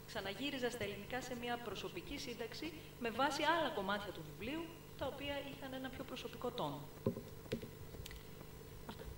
ξαναγύριζα στα ελληνικά σε μια προσωπική σύνταξη με βάση άλλα κομμάτια του βιβλίου, τα οποία είχαν ένα πιο προσωπικό τόνο.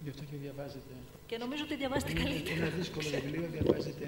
Γι' αυτό και διαβάζετε. Και νομίζω ότι διαβάζετε είναι, καλύτερα. Είναι ένα δύσκολο βιβλίο, διαβάζετε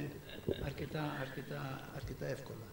αρκετά, αρκετά, αρκετά εύκολα.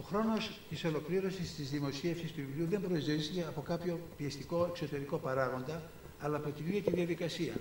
Ο χρόνος της ολοκλήρωσης της δημοσίευσης του βιβλίου δεν προσδιορίζεται από κάποιο πιεστικό εξωτερικό παράγοντα, αλλά από την ίδια τη διαδικασία.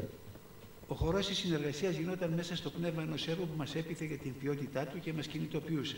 Ο χορός της συνεργασίας γινόταν μέσα στο πνεύμα ενός έργου που μας έπειθε για την ποιότητά του και μας κινητοποιούσε.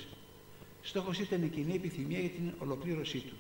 Στόχος ήταν η κοινή επιθυμία για την ολοκλήρωσή του.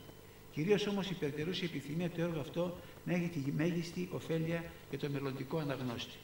Κυρίως όμως υπερτερούσε η επιθυμία του έργου αυτό να έχει τη μέγιστη ωφέλεια για το μελλοντικό αναγνώστη.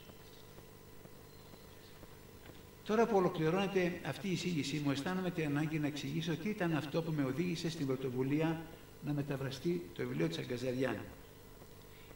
Τώρα που ολοκληρώνεται αυτή η εισήγησή μου, αισθάνομαι την ανάγκη να εξηγήσω τι ήταν αυτό που με οδήγησε στην πρωτοβουλία να μεταβραστεί το βιβλίο της Αγκαζαριάν.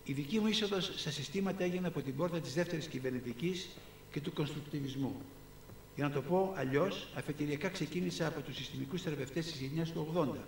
Η δική μου είσοδος στα συστήματα έγινε από την πόρτα της δεύτερης κυβερνητικής και του κονστρουκτιβισμού. Για να το πω αλλιώς, αφετηριακά ξεκίνησα από τους συστημικούς θεραπευτές της γενιάς του 80.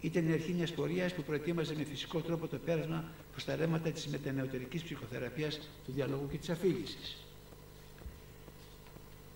Ήταν η αρχή μιας πορείας που προετοίμαζε με φυσικό τρόπο το πέρασμα προς τα ρέματα της μετανεωτερικής ψυχοθεραπείας, του διαλόγου και της αφήγησης.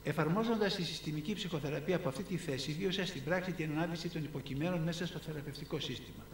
Εφαρμόζοντας τη συστημική ψυχοθεραπεία από αυτή τη θέση, βίωσα στην πράξη την ανάδυση των υποκειμένων μέσα στο θεραπευτικό σύστημα.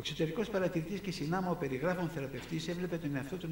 Ο εξωτερικός παρατηρητής και συνάμα ο περιγράφων θεραπευτής έβλεπε τον εαυτό του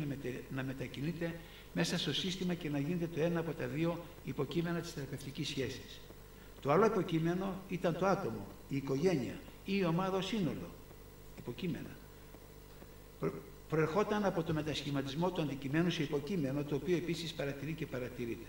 να μετακινείται μέσα στο σύστημα και να γίνεται το ένα από τα δύο υποκείμενα της θεραπευτικής σχέσης. Το άλλο υποκείμενο ήταν το άτομο, η οικογένεια ή η ομάδα ως σύνολο. Υποκείμενα. Προ... Προερχόταν από το μετασχηματισμό του αντικειμένου σε υποκείμενο, το οποίο επίσης παρατηρεί και παρατηρείται.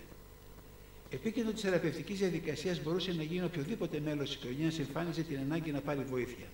Επίκεντρο της θεραπευτικής διαδικασίας μπορούσε να γίνει οποιοδήποτε μέλος της οικογένειας εμφάνιζε την ανάγκη να πάρει βοήθεια.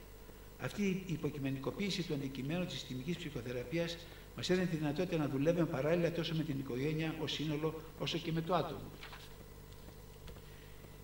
Αυτή η υποκειμενικοποίηση του αντικειμένου της συστημικής ψυχοθεραπείας μας έδινε τη δυνατότητα να δουλεύουμε παράλληλα τόσο με την οικογένεια ω σύνολο, όσο και με το άτομο.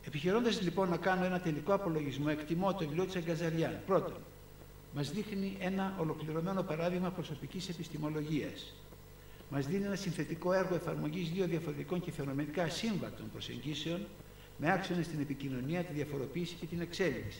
Επιχειρώντας λοιπόν να κάνω ένα τελικό απολογισμό, εκτιμώ το βιβλίο της Αγκαζαριάν. Πρώτον, μας δείχνει ένα ολοκληρωμένο παράδειγμα προσωπικής επιστημολογίας. Μας δίνει ένα συνθετικό έργο εφαρμογής δύο διαφορετικών και φαινομενικά σύμβατων προσεγγίσεων με άξονες την επικοινωνία, τη διαφοροποίηση και την εξέλιξη.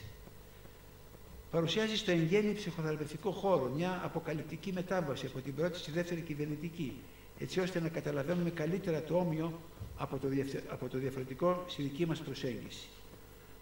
Παρουσιάζει στο εγγένειο ψυχοθεραπευτικό χώρο μια αποκαλυπτική μετάβαση από την πρώτη στη δεύτερη κυβερνητική, έτσι ώστε να καταλαβαίνουμε καλύτερα το όμοιο από το, από το διαφορετικό στη δική μας προσέγγιση.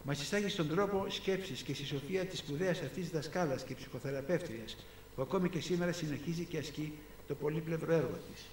Μας εισάγει στον τρόπο σκέψης και στη σοφία της σπουδαίας αυτής δασκάλας και ψυχοθεραπεύτριας, που ακόμη και σήμερα συνεχίζει και ασκεί το πολύπλευρο έργο της.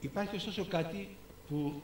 Υπάρχει ωστόσο κάτι που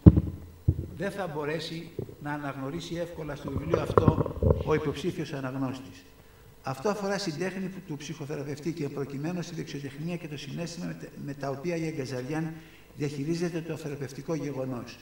δεν θα μπορέσει να αναγνωρίσει εύκολα στο βιβλίο αυτό ο υποψήφιος αναγνώστης. Αυτό αφορά στην τέχνη του ψυχοθεραπευτή και προκειμένου στη δεξιοτεχνία και το συνέστημα με τα οποία η Αγκαζαριάν διαχειρίζεται το θεραπευτικό γεγονός.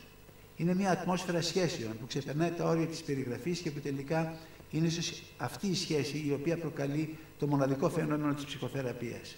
Είναι μια ατμόσφαιρα σχέσεων που ξεπερνάει τα όρια της περιγραφής και που τελικά είναι ίσως αυτή η σχέση η οποία προκαλεί το μοναδικό φαινόμενο της ψυχοθεραπείας.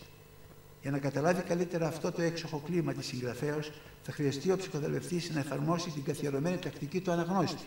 Για να καταλάβει καλύτερα αυτό το έξοχο κλίμα της συγγραφέως, θα χρειαστεί ο ψυχοδελευτή να εφαρμόσει την καθιερωμένη τακτική του αναγνώστη,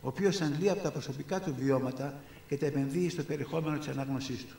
ο οποίος αντλεί από τα προσωπικά του βιώματα και τα επενδύει στο περιεχόμενο της ανάγνωσής του.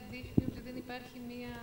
Αυτή η ιστορία δείχνει ότι δεν υπάρχει μία,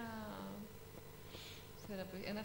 ένα,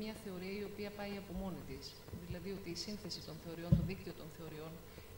μία θεωρία η οποία πάει από μόνη της. Δηλαδή ότι η σύνθεση των θεωριών, το δίκτυο των θεωριών,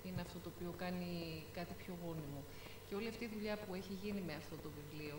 είναι αυτό το οποίο κάνει κάτι πιο γόνιμο. Και όλη αυτή η δουλειά που έχει γίνει με αυτό το βιβλίο,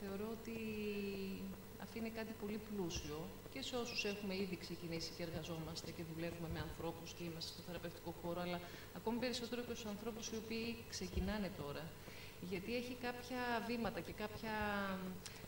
θεωρώ ότι αφήνει κάτι πολύ πλούσιο και σε όσους έχουμε ήδη ξεκινήσει και εργαζόμαστε και δουλεύουμε με ανθρώπους και είμαστε στο θεραπευτικό χώρο, αλλά ακόμη περισσότερο και στους ανθρώπους οι οποίοι ξεκινάνε τώρα γιατί έχει κάποια βήματα και κάποια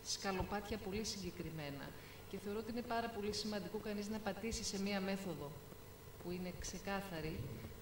σκαλοπάτια πολύ συγκεκριμένα. Και θεωρώ ότι είναι πάρα πολύ σημαντικό κανείς να πατήσει σε μία μέθοδο που είναι ξεκάθαρη,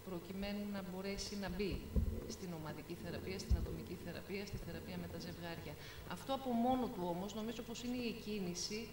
προκειμένου να μπορέσει να μπει στην ομαδική θεραπεία, στην ατομική θεραπεία, στη θεραπεία με τα ζευγάρια. Αυτό από μόνο του όμως νομίζω πως είναι η κίνηση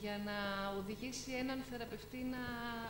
για να οδηγήσει έναν θεραπευτή να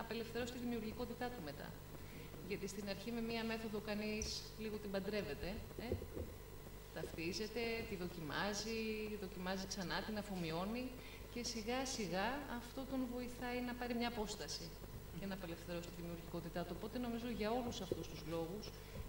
απελευθερώσει τη δημιουργικότητά του μετά. Γιατί στην αρχή με μία μέθοδο κανείς λίγο την παντρεύεται, ε; Ταυτίζεται, τη δοκιμάζει, δοκιμάζει ξανά, την αφομοιώνει και σιγά σιγά αυτό τον βοηθάει να πάρει μια απόσταση και να απελευθερώσει τη δημιουργικότητά του. Οπότε νομίζω για όλους αυτούς τους λόγους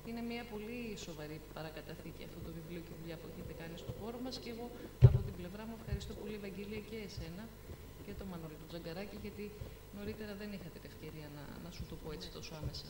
είναι μια πολύ σοβαρή παρακαταθήκη αυτό το βιβλίο και η δουλειά που έχετε κάνει στο χώρο μας και εγώ από την πλευρά μου ευχαριστώ πολύ Ευαγγελία και εσένα και τον Μανώλη του Τζαγκαράκη γιατί νωρίτερα δεν είχατε την ευκαιρία να, να σου το πω έτσι τόσο άμεσα.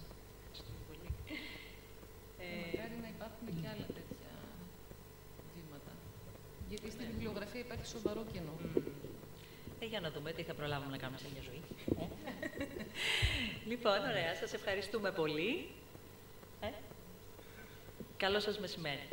Ε, μακάρι να υπάρχουν και άλλα τέτοια γιατί στην βιβλιογραφία υπάρχει σοβαρό κενό. Ε, για να δούμε τι θα προλάβουμε να κάνουμε σε μια ζωή. Ε. λοιπόν, ωραία. Σας ευχαριστούμε πολύ. Ε. Καλό σας μεσημέρι.